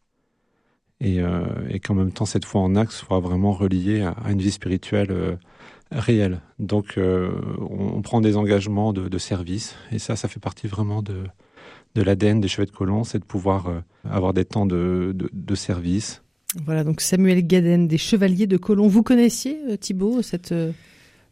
et, et qu'en même temps, cette foi en acte soit vraiment reliée à une vie spirituelle réel. Donc, euh, on, prend des engagements de, service, et ça, ça fait partie vraiment de, de l'ADN des Chevets de Colomb, c'est de pouvoir euh, avoir des temps de, de, service. Voilà, donc Samuel Gaden des Chevaliers de Colomb. Vous connaissiez, euh, Thibault, cette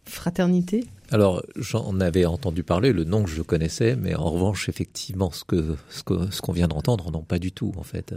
fraternité? Alors, j'en avais entendu parler, le nom que je connaissais, mais en revanche, effectivement, ce que ce qu'on ce qu'on vient d'entendre, non, pas du tout, en fait.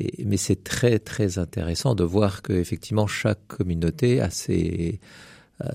Et, mais c'est très, très intéressant de voir que effectivement chaque communauté a ses,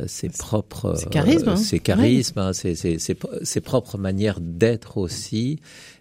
ses propres ses charismes, ses, charismes hein, ses, ses, propres manières d'être aussi.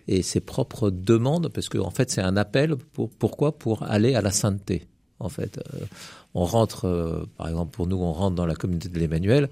Et ses propres demandes parce que en fait c'est un appel pour pourquoi? Pour aller à la sainteté en fait. Euh, on rentre euh, par exemple pour nous on rentre dans la communauté de l'Emmanuel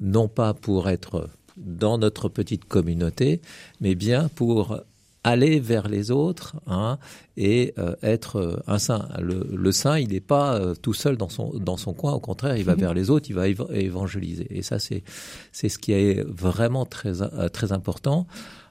non pas pour être dans notre petite communauté mais bien pour aller vers les autres hein, et euh, être euh, un saint. Le, saint, il n'est pas euh, tout seul dans son dans son coin. Au contraire, il va mhm. vers les autres, il va évangéliser. Et ça, c'est c'est ce qui est vraiment très très important.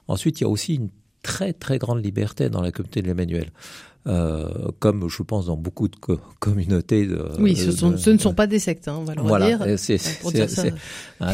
Ensuite, il y a aussi une très très grande liberté dans la communauté de l'Emmanuel. Euh, comme je pense dans beaucoup de communautés. De, oui, ce, ce, ne sont pas des sectes, hein, on va le voilà, C'est hein,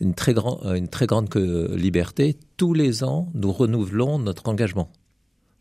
une très grande une très grande liberté. Tous les ans, nous renouvelons notre engagement.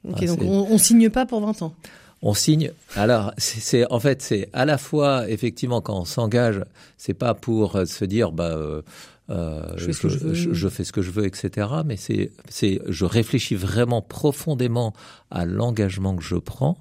Ok, donc on, on signe pas pour 20 ans. On signe. Alors, c'est en fait, c'est à la fois effectivement quand on s'engage, c'est pas pour se dire bah euh, euh, je, fais ce que je veux, etc. Mais c'est, c'est, je réfléchis vraiment profondément à l'engagement que je prends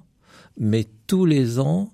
mais tous les ans,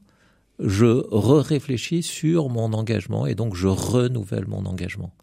je réfléchis sur mon engagement et donc je renouvelle mon engagement.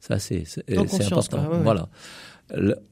Ça, c'est important. Voilà.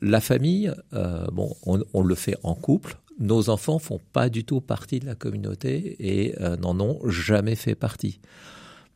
La famille, euh, bon, on, on, le fait en couple. Nos enfants font pas du tout partie de la communauté et euh, n'en ont jamais fait partie.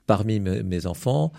Parmi mes enfants,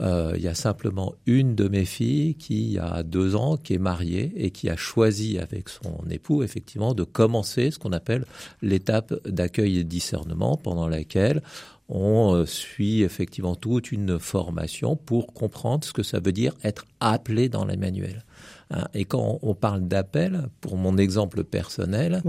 il y a simplement une de mes filles qui a deux ans, qui est mariée et qui a choisi avec son époux effectivement de commencer ce qu'on appelle l'étape d'accueil et discernement pendant laquelle on euh, suit effectivement toute une formation pour comprendre ce que ça veut dire être appelé dans l'Emmanuel. Hein, et quand on parle d'appel, pour mon exemple personnel,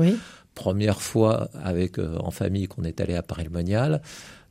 première fois avec euh, en famille qu'on est allé à Paris-le-Monial,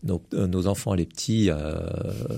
donc, euh, nos enfants, les petits, euh,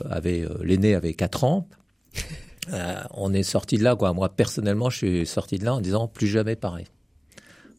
avaient, euh, l'aîné avait 4 ans. on est sorti de là, quoi. Moi, personnellement, je suis sorti de là en disant plus jamais pareil.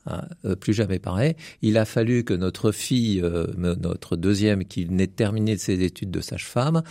Hein, plus jamais pareil. Il a fallu que notre fille, notre deuxième, qui venait de terminer ses études de sage-femme,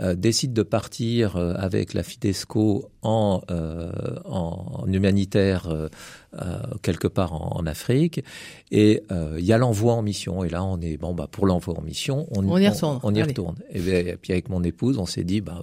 euh, décide de partir avec la Fidesco en, euh, en, humanitaire quelque part en, Afrique. Et il y a l'envoi en mission. Et là on est bon bah pour l'envoi en mission on, y retourne. on, y retourne. Et, puis avec mon épouse on s'est dit bah,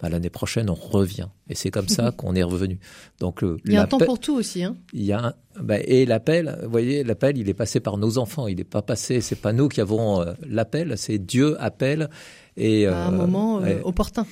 bah l'année prochaine on revient. Et c'est comme ça qu'on est revenu. Donc il y a un temps pour tout aussi hein. Il y a bah, et l'appel vous voyez l'appel il est passé par nos enfants. Il n'est pas passé c'est pas nous qui avons l'appel c'est Dieu appelle et, à un euh, moment euh, opportun.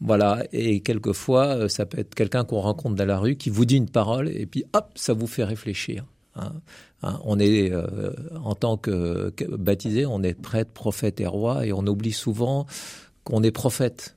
Voilà, et quelquefois, euh, ça peut être quelqu'un qu'on rencontre dans la rue qui vous dit une parole et puis hop, ça vous fait réfléchir. Hein. Hein, on est, en tant que, baptisé, on est prêtre, prophète et roi et on oublie souvent qu'on est prophète.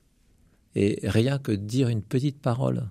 Et rien que dire une petite parole.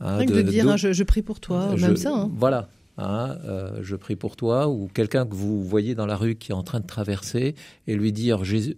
Hein, rien que de, dire, je, prie pour toi, même ça. Voilà, je prie pour toi, ou quelqu'un que vous voyez dans la rue qui est en train de traverser et lui dire Jésus,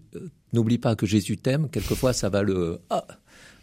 N'oublie pas que Jésus t'aime. Quelquefois, ça va le. Ah,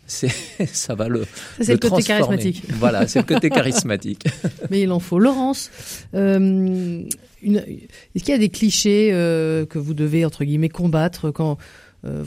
ça va le. c'est le, côté charismatique. Voilà, c'est le côté charismatique. Mais il en faut. Laurence, euh, est-ce qu'il y a des clichés euh, que vous devez entre guillemets combattre quand euh,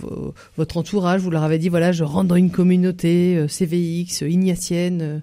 votre entourage vous leur avez dit voilà, je rentre dans une communauté CVX, ignatienne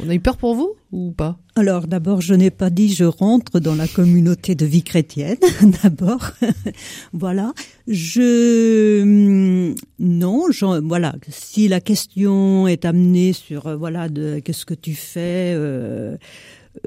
on a eu peur pour vous ou pas? Alors d'abord, je n'ai pas dit je rentre dans la communauté de vie chrétienne. d'abord, voilà. Je hum, non, voilà. Si la question est amenée sur euh, voilà de qu'est-ce que tu fais. Euh,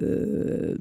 euh,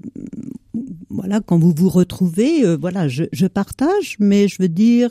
voilà, quand vous vous retrouvez, voilà, je, je, partage, mais je veux dire,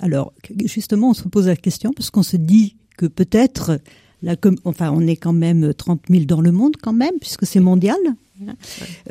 alors justement, on se pose la question parce qu'on se dit que peut-être la enfin, on est quand même 30 000 dans le monde quand même, puisque c'est mondial.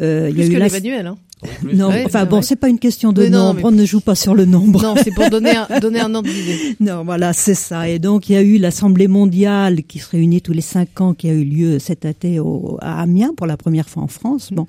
Euh, il y a eu que Hein. Non, enfin bon, c'est pas une question de nombre, on ne joue pas sur le nombre. Non, c'est pour donner un, donner un ordre d'idée. Non, voilà, c'est ça. Et donc il y a eu l'Assemblée mondiale qui se réunit tous les cinq ans, qui a eu lieu cet été au, à Amiens pour la première fois en France. Bon,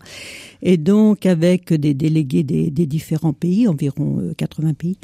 et donc avec des délégués des, des différents pays, environ 80 euh, pays.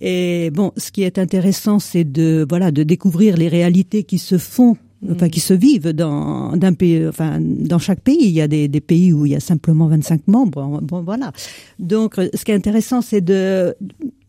Et bon, ce qui est intéressant, c'est de voilà de découvrir les réalités qui se font enfin qui se vivent dans d'un pays, enfin dans chaque pays. Il y a des, des, pays où il y a simplement 25 membres. Bon, voilà. Donc, ce qui est intéressant, c'est de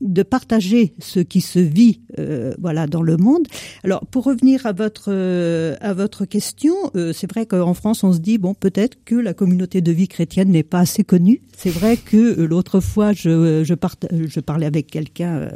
de partager ce qui se vit euh, voilà dans le monde. Alors pour revenir à votre euh, à votre question, euh, c'est vrai qu'en France on se dit bon peut-être que la communauté de vie chrétienne n'est pas assez connue. C'est vrai que l'autre fois je je, je parlais avec quelqu'un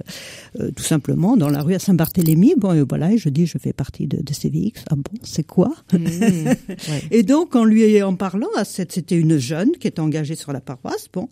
tout simplement dans la rue à Saint-Barthélemy. Bon voilà et je dis je fais partie de, de CVX. Ah bon c'est quoi? Mmh, Et donc en lui en parlant, c'était une jeune qui est engagée sur la paroisse. Bon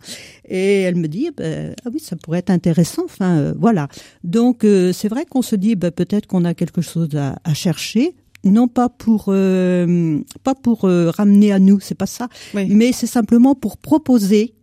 et elle me dit ben, ah oui ça pourrait être intéressant Enfin, euh, voilà. Donc, euh, c'est vrai qu'on se dit bah, peut-être qu'on a quelque chose à, chercher. Non pas pour euh, pas pour ramener à nous, c'est pas ça, mais c'est simplement pour proposer,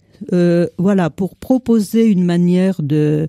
voilà, pour proposer une manière de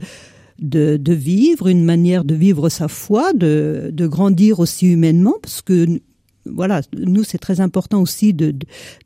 de, de, vivre, une manière de vivre sa foi, de, de grandir aussi humainement, parce que voilà, nous c'est très important aussi de,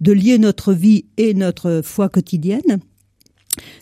de, lier notre vie et notre foi quotidienne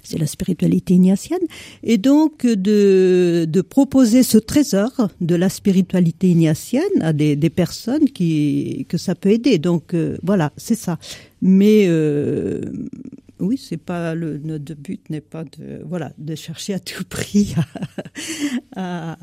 c'est la spiritualité ignatienne, et donc de, de proposer ce trésor de la spiritualité ignatienne à des, des personnes qui que ça peut aider. Donc euh, voilà, c'est ça. Mais euh, oui, c'est pas le notre but n'est pas de voilà de chercher à tout prix à,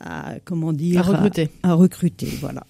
à, comment dire à recruter à, recruter voilà.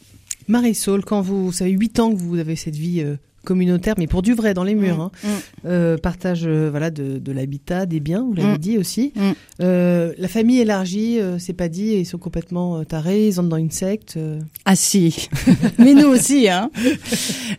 Marisol, quand vous, vous savez huit ans que vous avez cette vie euh, communautaire, mais pour du vrai dans les murs. Mm, hein. mm. Euh, partage euh, voilà de, de l'habitat, des biens, vous l'avez Mm. dit aussi. Euh, la famille élargie, euh, c'est pas dit, ils sont complètement euh, tarés, ils entrent dans une secte. euh. Ah si, mais nous aussi, hein.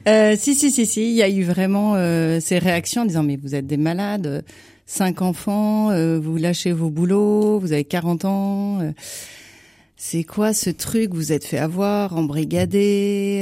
Euh, si si si si, il y a eu vraiment euh, ces réactions en disant mais vous êtes des malades, cinq enfants, euh, vous lâchez vos boulots, vous avez 40 ans. euh, c'est quoi ce truc Vous êtes fait avoir, embrigadé.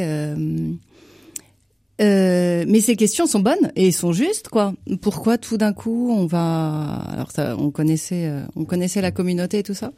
Euh, mais ces questions sont bonnes et sont justes, quoi. Pourquoi tout d'un coup on va Alors ça, on connaissait, euh, on connaissait la communauté et tout ça,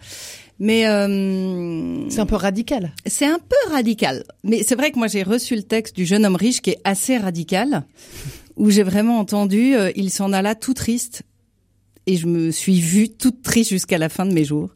mais euh, c'est un peu radical. C'est un peu radical, mais c'est vrai que moi j'ai reçu le texte du jeune homme riche qui est assez radical, où j'ai vraiment entendu, euh, il s'en alla tout triste. Et je me suis vue toute triste jusqu'à la fin de mes jours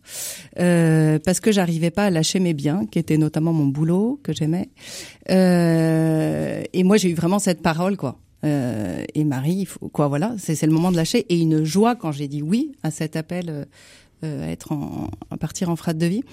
euh, parce que j'arrivais pas à lâcher mes biens, qui étaient notamment mon boulot que j'aimais. Euh, et moi, j'ai eu vraiment cette parole, quoi. Euh, et Marie, quoi, voilà, c'est c'est le moment de lâcher. Et une joie quand j'ai dit oui à cet appel euh, euh, à être en, à partir en frate de vie.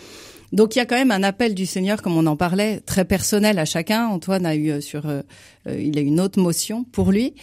Donc il y a quand même un appel du Seigneur, comme on en parlait, très personnel à chacun. Antoine a eu euh, sur, euh, euh, il a une autre motion pour lui.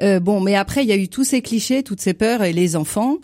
Euh, bon, mais après il y a eu tous ces clichés, toutes ces peurs et les enfants.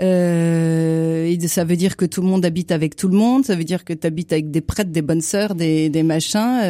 Euh, ça veut dire que tout le monde habite avec tout le monde. Ça veut dire que tu habites avec des prêtres, des bonnes sœurs, des, des machins.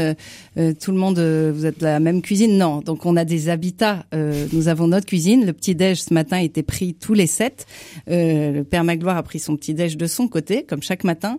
Euh, tout le monde, vous êtes la même cuisine. Non, donc on a des habitats. Nous avons notre cuisine. Le petit déj ce matin était pris tous les sept. Le père Magloire a pris son petit déj de son côté, comme chaque matin.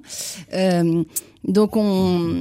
Donc on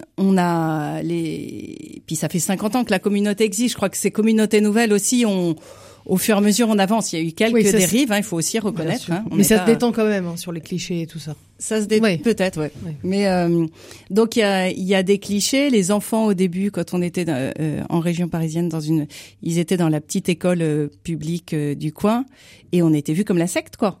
on a les puis ça fait 50 ans que la communauté existe. Je crois que ces communautés nouvelles aussi ont au fur et à mesure on avance. Il y a eu quelques Oui, dérives, hein, il faut aussi reconnaître. hein. Mais ça se détend quand même hein, sur les clichés et tout ça. ça se détend peut-être, ouais. Mais euh, donc il y a, il y a des clichés. Les enfants au début, quand on était dans- euh, en région parisienne, dans une, ils étaient dans la petite école euh, publique euh, du coin, et on était vus comme la secte, quoi.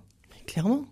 Clairement.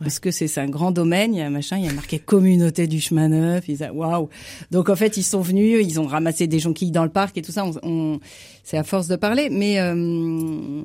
Parce que c'est un grand domaine, il y a machin, il y a marqué communauté du chemin neuf, ils a waouh. Donc en fait, ils sont venus, ils ont ramassé des jonquilles dans le parc et tout ça, on, on- c'est à force de parler. Mais euh,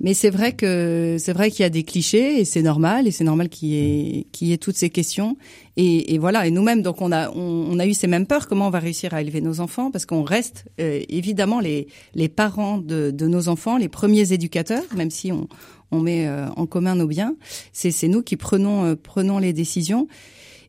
mais c'est vrai que c'est vrai qu'il y a des clichés et c'est normal et c'est normal qu'il y ait qu'il y ait toutes ces questions. Et, et voilà et nous-mêmes donc on a on, on a eu ces mêmes peurs comment on va réussir à élever nos enfants parce qu'on reste euh, évidemment les les parents de, de nos enfants les premiers éducateurs même si on on met euh, en commun nos biens c'est c'est nous qui prenons euh, prenons les décisions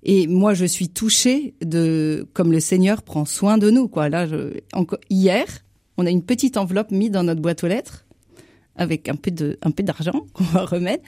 et moi, je suis touchée de comme le Seigneur prend soin de nous. Quoi. Là, je, enco- hier, on a une petite enveloppe mise dans notre boîte aux lettres avec un peu de un peu d'argent qu'on va remettre,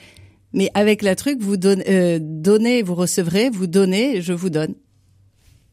mais avec la truc vous donne, euh, donnez, vous recevrez, vous donnez, je vous donne.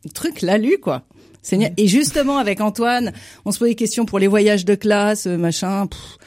Le truc l'a lu quoi. Seigneur. Et justement avec Antoine, on se pose des questions pour les voyages de classe, euh, machin. pff,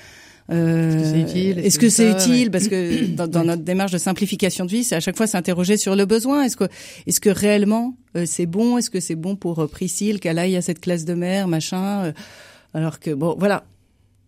euh, Est-ce que c'est utile? Est-ce que c'est ça, utile? Parce que dans, dans notre démarche de simplification de vie, c'est à chaque fois s'interroger sur le besoin. Est-ce que, est-ce que réellement euh, c'est bon? Est-ce que c'est bon pour euh, Priscille qu'elle aille à cette classe de mère, machin euh, Alors que bon, voilà.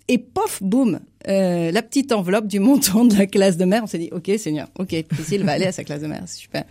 Et pof, boum, euh, la petite enveloppe du montant de la classe de mère. On s'est dit, ok, Seigneur, ok, Priscille va aller à sa classe de mère, c'est super.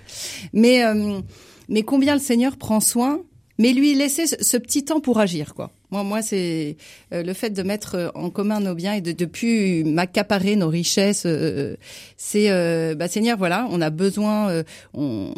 Mais euh, mais combien le Seigneur prend soin mais lui laisser ce, petit temps pour agir, quoi. Moi, moi, c'est euh, le fait de mettre euh, en commun nos biens et de, de plus m'accaparer nos richesses. euh, c'est, bah, Seigneur, voilà, on a besoin, on,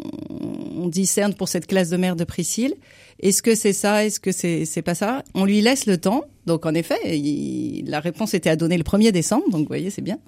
on discerne pour cette classe de mère de Priscille. Est-ce que c'est ça? Est-ce que c'est c'est pas ça? On lui laisse le temps. Donc, en effet, il- la réponse était à donner le 1er décembre. Donc, vous voyez, c'est bien.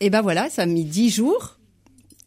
Et ben voilà, ça a mis dix jours.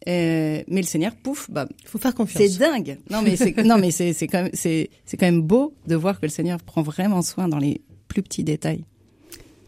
Euh, mais le Seigneur, pouf, bah, faut faire confiance. C'est dingue. Non mais c'est non mais c'est c'est quand même c'est c'est quand même beau de voir que le Seigneur prend vraiment soin dans les plus petits détails.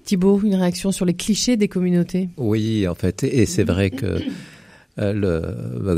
Thibaut, une réaction sur les clichés des communautés? Oui, en fait, et c'est vrai que euh, le, bah,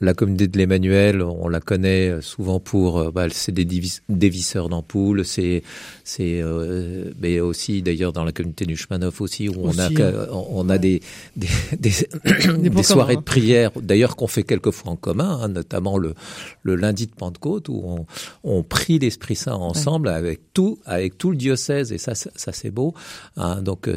la communauté de l'Emmanuel, on la connaît souvent pour, euh, bah, c'est des dévisseurs d'ampoules, c'est, c'est, euh, mais aussi d'ailleurs dans la communauté du chemin neuf aussi où on a, Aussi, hein. on a des des, des, Des des points soirées communs, de prière, d'ailleurs qu'on fait quelquefois en commun, hein, notamment le le lundi de Pentecôte où on, on prie l'Esprit Saint ensemble avec tout avec tout le diocèse et ça ça, ça, c'est beau. hein. donc euh,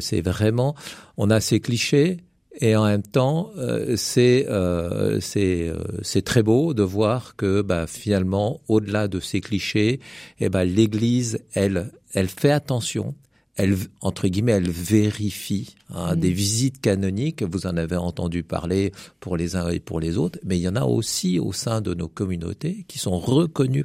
c'est vraiment, on a ces clichés. Et en même temps, euh, c'est euh, euh, très beau de voir que bah, finalement, au-delà de ces clichés, eh ben l'Église, elle elle fait attention, elle, entre guillemets, elle vérifie hein, Mm. des visites canoniques. Vous en avez entendu parler pour les uns et pour les autres, mais il y en a aussi au sein de nos communautés qui sont reconnues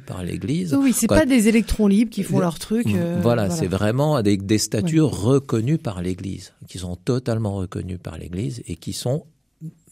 par l'Église. Oui, c'est Quand- pas des électrons libres qui font leur truc. euh, voilà, c'est vraiment avec des statuts reconnus par l'Église, qui sont totalement reconnus par l'Église et qui sont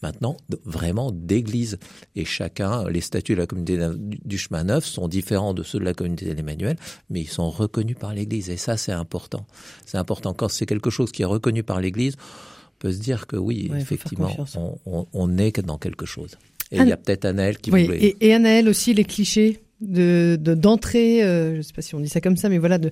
maintenant vraiment d'église. Et chacun, les statuts de la communauté du chemin neuf sont différents de ceux de la communauté de l'Emmanuel, mais ils sont reconnus par l'Église. Et ça, c'est important. C'est important. Quand c'est quelque chose qui est reconnu par l'Église, on peut se dire que oui, Ouais, effectivement, on, on, on est dans quelque chose. Et il y a peut-être Anaël qui oui, voulait... et, et Anaël aussi, les clichés de de- d'entrée, euh, je sais pas si on dit ça comme ça, mais voilà, de,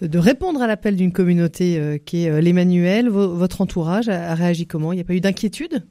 de répondre à l'appel d'une communauté euh, qui est euh, l'Emmanuel. Vo- votre entourage a, a réagi comment? Il n'y a pas eu d'inquiétude?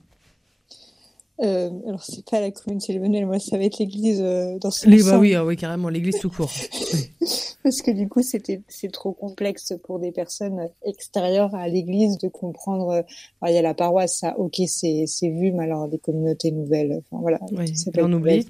Euh, alors, c'est pas la communauté Emmanuel, moi, ça va être l'église euh, dans son Les, bah oui, ah oui, carrément, l'église tout court. Parce que du coup, c'était c'est trop complexe pour des personnes extérieures à l'église de comprendre. euh, alors, il y a la paroisse, ça, ok, c'est c'est vu, mais alors des communautés nouvelles, enfin voilà. Oui, ça on oublie.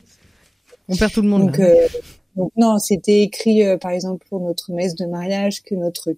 On perd tout le monde. Donc, euh, donc non, c'était écrit euh, par exemple pour notre messe de mariage que notre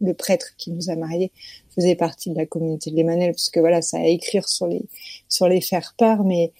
le prêtre qui nous a mariés faisait partie de la communauté de l'Emmanuel, parce que voilà, ça à écrire sur les sur les faire part, mais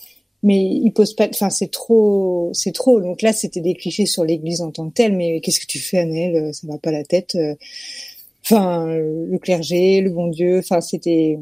mais il pose pas, enfin c'est trop c'est trop. Donc là, c'était des clichés sur l'Église en tant que telle, mais qu'est-ce que tu fais, Annelle Ça va pas la tête. Enfin, le clergé, le bon Dieu, enfin c'était,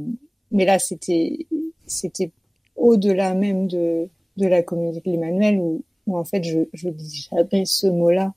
mais là c'était c'était au-delà même de de la communauté de l'Emmanuel où, où en fait je je dis jamais ce mot-là.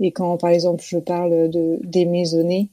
Et quand par exemple je parle de des maisonnées,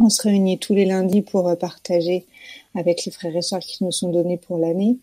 on se réunit tous les lundis pour euh, partager avec les frères et sœurs qui nous sont donnés pour l'année.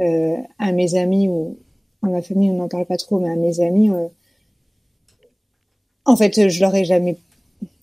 Euh, à mes amis ou à ma famille, on n'en parle pas trop, mais à mes amis, euh, en fait, je leur ai jamais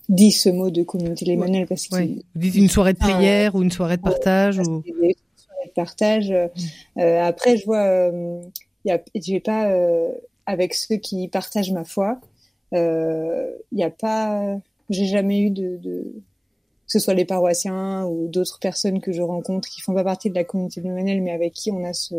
dit ce mot de communauté l'Emmanuel parce Ouais. qu'ils Vous dites une soirée de Ah, prière ou une soirée de partage ou... des soirées de partage. Euh, euh, après, je vois, euh, y a, j'ai pas euh, avec ceux qui partagent ma foi. Il y a pas, j'ai jamais eu de, de, que ce soit les paroissiens ou d'autres personnes que je rencontre qui font pas partie de la communauté de mais avec qui on a ce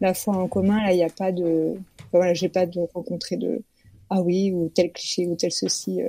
la foi en commun. Là, il n'y a pas de, enfin, voilà, j'ai pas de rencontrer de ah oui ou tel cliché ou tel ceci. euh,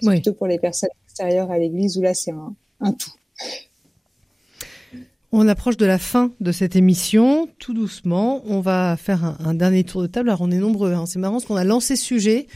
c'est Oui. plutôt pour les personnes extérieures à l'église où là c'est un, un tout. On approche de la fin de cette émission, tout doucement. On va faire un, un dernier tour de table. Alors on est nombreux, hein. c'est marrant parce qu'on a lancé ce sujet.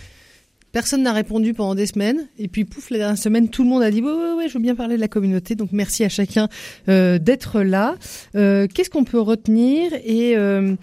Personne n'a répondu pendant des semaines. Et puis pouf, la dernière semaine, tout le monde a dit, ouais, ouais, ouais, je veux bien parler de la communauté. Donc merci à chacun euh, d'être là. Euh, Qu'est-ce qu'on peut retenir? Et euh,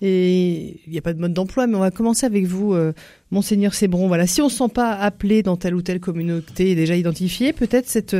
et il n'y a pas de mode d'emploi, mais on va commencer avec vous, monseigneur Sébron. Voilà, si on ne se sent pas appelé dans telle ou telle communauté et déjà identifié, peut-être cette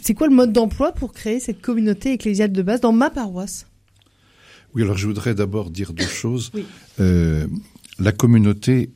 c'est quoi le mode d'emploi pour créer cette communauté ecclésiale de base dans ma paroisse? Oui, alors je voudrais d'abord dire deux choses. Oui. La communauté,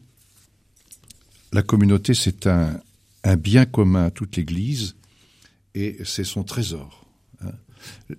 la communauté, c'est un, bien commun à toute l'Église et c'est son trésor. hein.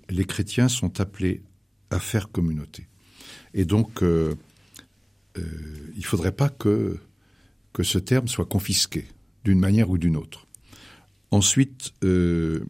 Les chrétiens sont appelés à faire communauté. Et donc, euh, euh, il ne faudrait pas que, ce terme soit confisqué d'une manière ou d'une autre. Ensuite, euh,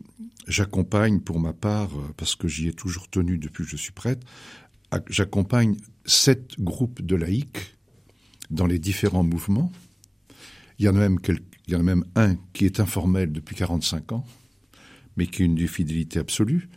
j'accompagne pour ma part, parce que j'y ai toujours tenu depuis que je suis prêtre, ac- j'accompagne sept groupes de laïcs dans les différents mouvements. Il y en a même, un qui est informel depuis 45 ans, mais qui a une fidélité absolue.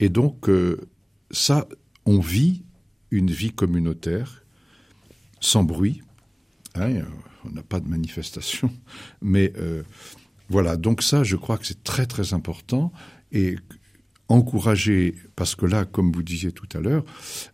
Et donc, euh, ça, on vit une vie communautaire, sans bruit. hein, euh, on n'a pas de manifestation, mais euh, voilà. Donc ça, je crois que c'est très très important et encourager, parce que là, comme vous disiez tout à l'heure,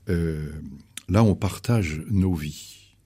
là, on partage nos vies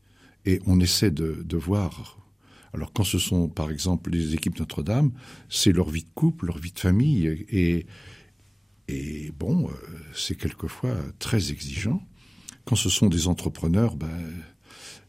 et on essaie de voir. Alors quand ce sont, par exemple, les équipes Notre-Dame, c'est leur vie de couple, leur vie de famille et et bon, euh, c'est quelquefois très exigeant. Quand ce sont des entrepreneurs, ben,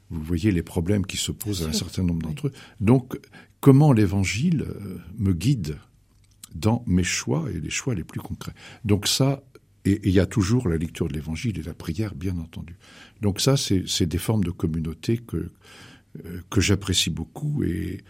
vous voyez les problèmes qui se posent à un certain nombre d'entre eux. Donc, comment l'Évangile euh, me guide dans mes choix et les choix les plus concrets? Donc ça, et il y a toujours la lecture de l'Évangile et la prière, bien entendu. Donc ça, c'est des formes de communauté que euh, que j'apprécie beaucoup et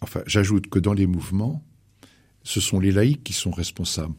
enfin, j'ajoute que dans les mouvements, ce sont les laïcs qui sont responsables.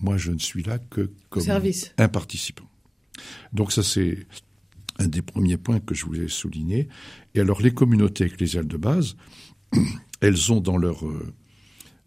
Moi, je ne suis là que comme service. un participant. Donc ça, c'est un des premiers points que je voulais souligner. Et alors, les communautés ecclésiales de base, elles ont dans leur, euh,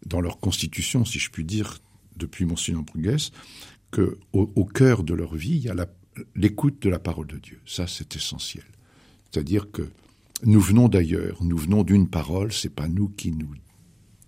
dans leur constitution, si je puis dire, depuis Monseigneur Bruguès, que au, au, cœur de leur vie, il y a l'écoute de la parole de Dieu. Ça, c'est essentiel. C'est-à-dire que nous venons d'ailleurs, nous venons d'une parole, c'est pas nous qui nous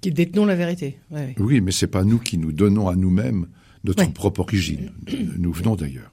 qui détenons la vérité. Ouais, Oui, mais c'est pas nous qui nous donnons à nous-mêmes notre ouais. propre origine. Nous venons d'ailleurs,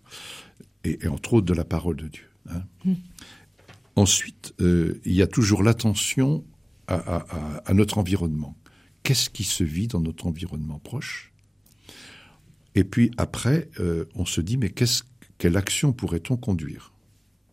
et, et, entre autres de la parole de Dieu. Hein. Mm. Ensuite, euh, il y a toujours l'attention à, à, à, notre environnement. Qu'est-ce qui se vit dans notre environnement proche? Et puis après, euh, on se dit mais qu'est-ce, quelle action pourrait-on conduire?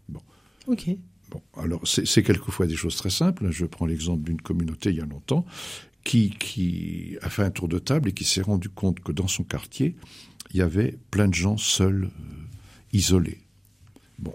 Bon. Ok. Bon, alors c'est quelquefois des choses très simples. Je prends l'exemple d'une communauté il y a longtemps qui, a fait un tour de table et qui s'est rendu compte que dans son quartier, il y avait plein de gens seuls, euh, isolés. Bon,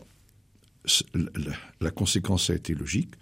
la, la, conséquence a été logique.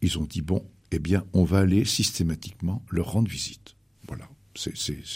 Ils ont dit bon, eh bien, on va aller systématiquement leur rendre visite. Voilà, c'est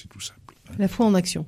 tout simple. Hein. La foi en action.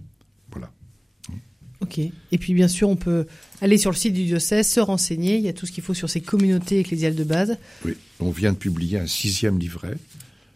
Ok. Et puis bien sûr, on peut aller sur le site du diocèse, se renseigner. Il y a tout ce qu'il faut sur ces communautés ecclésiales de base. Oui. On vient de publier un sixième livret.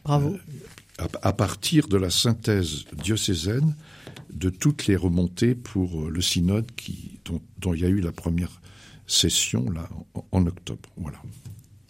Bravo. Euh, à, à, partir de la synthèse diocésaine de toutes les remontées pour le synode qui, dont, dont il y a eu la première session là en, en octobre. Voilà.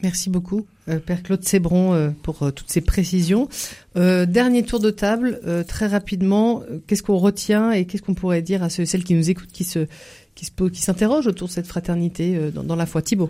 Merci beaucoup, euh, Père Claude Sébron, euh, pour euh, toutes ces précisions. Dernier tour de table, très rapidement, qu'est-ce qu'on retient et qu'est-ce qu'on pourrait dire à ceux, celles qui nous écoutent, qui se, qui se, qui s'interrogent autour de cette fraternité dans, dans, la foi, Thibault.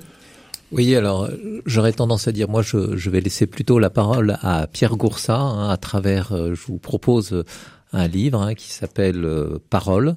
Oui, alors j'aurais tendance à dire, moi, je, je, vais laisser plutôt la parole à Pierre Goursat, hein, à travers, je vous propose un livre hein, qui s'appelle Parole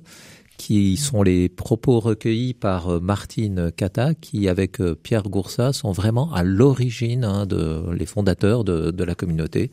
qui sont les propos recueillis par Martine Cata, qui avec Pierre Goursat sont vraiment à l'origine hein, de les fondateurs de, la communauté.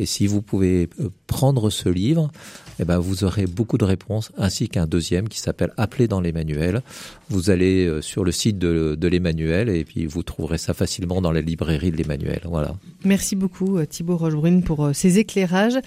Et si vous pouvez prendre ce livre, eh ben vous aurez beaucoup de réponses, ainsi qu'un deuxième qui s'appelle Appeler dans l'Emmanuel. Vous allez sur le site de, de l'Emmanuel et puis vous trouverez ça facilement dans la librairie de l'Emmanuel. Voilà. Merci beaucoup Thibault Rochebrune pour ces éclairages.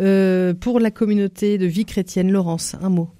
Euh, pour la communauté de vie chrétienne, Laurence, un mot.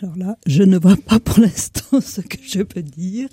Alors là, je ne vois pas pour l'instant ce que je peux dire.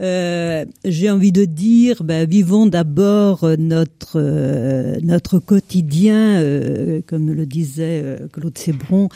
Euh, J'ai envie de dire, ben, vivons d'abord notre euh, notre quotidien, euh, comme le disait euh, Claude Sébron,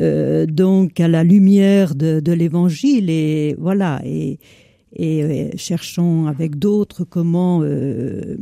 euh, donc à la lumière de, de l'Évangile et voilà et et cherchons avec d'autres comment euh,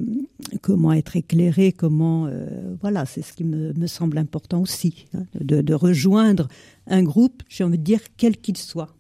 comment être éclairé, comment euh, voilà, c'est ce qui me, me, semble important aussi, hein, de, de, rejoindre un groupe, j'ai envie de dire quel qu'il soit.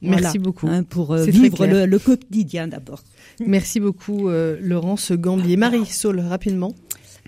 Merci voilà, beaucoup hein, pour euh, vivre le, le, quotidien d'abord. Merci beaucoup euh, Laurence Gambier. Marie Saul, rapidement.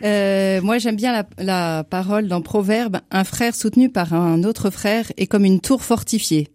Euh, moi, j'aime bien la, la, parole dans Proverbe un frère soutenu par un autre frère est comme une tour fortifiée.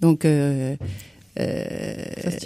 Donc, euh, euh,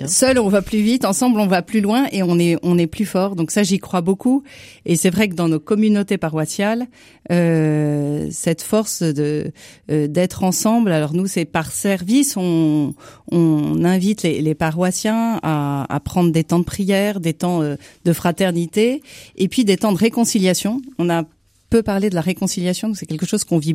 seul on va plus vite, ensemble on va plus loin et on est on est plus fort. Donc ça j'y crois beaucoup. Et c'est vrai que dans nos communautés paroissiales, euh, cette force de euh, d'être ensemble. Alors nous c'est par service, on on invite les, les paroissiens à, à, prendre des temps de prière, des temps euh, de fraternité et puis des temps de réconciliation. On a peu parlé de la réconciliation, c'est quelque chose qu'on vit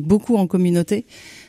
beaucoup en communauté,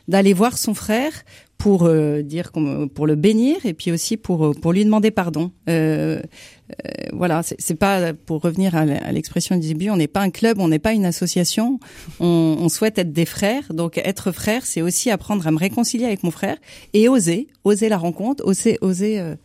d'aller voir son frère pour euh, dire pour le bénir et puis aussi pour euh, pour lui demander pardon. Euh, euh voilà, c'est pas pour revenir à l'expression du début, on n'est pas un club, on n'est pas une association. On, on, souhaite être des frères, donc être frère, c'est aussi apprendre à me réconcilier avec mon frère et oser, oser la rencontre, oser oser euh,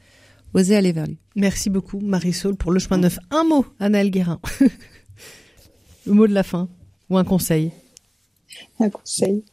oser aller vers lui. Merci beaucoup Marisol pour le chemin neuf. Un mot, Anaël Guérin. le mot de la fin ou un conseil? Un conseil.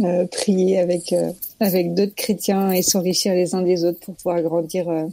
Euh, prier avec euh, avec d'autres chrétiens et s'enrichir les uns des autres pour pouvoir grandir euh,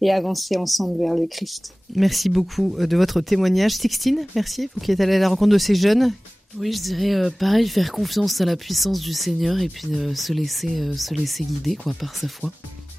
et avancer ensemble vers le Christ. Merci beaucoup de votre témoignage, Sixtine. Merci, vous qui êtes allée à la rencontre de ces jeunes. Oui, je dirais euh, pareil, faire confiance à la puissance du Seigneur et puis euh, se laisser se laisser guider quoi par sa foi.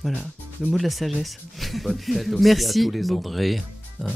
Voilà, le mot de la sagesse. Bonne fête aussi Merci à tous les André. Hein,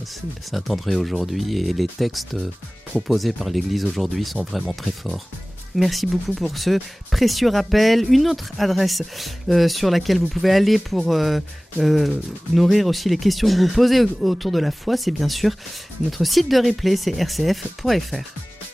Saint André aujourd'hui et les textes proposés par l'Église aujourd'hui sont vraiment très forts. Merci beaucoup pour ce précieux rappel. Une autre adresse euh, sur laquelle vous pouvez aller pour euh, euh, nourrir aussi les questions que vous posez autour de la foi, c'est bien sûr notre site de replay, c'est rcf.fr.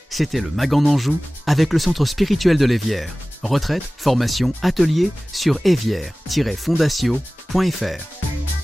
C'était le Mag en Anjou avec le centre spirituel de l'Évière. Retraite, formation, atelier sur évière-fondatio.fr.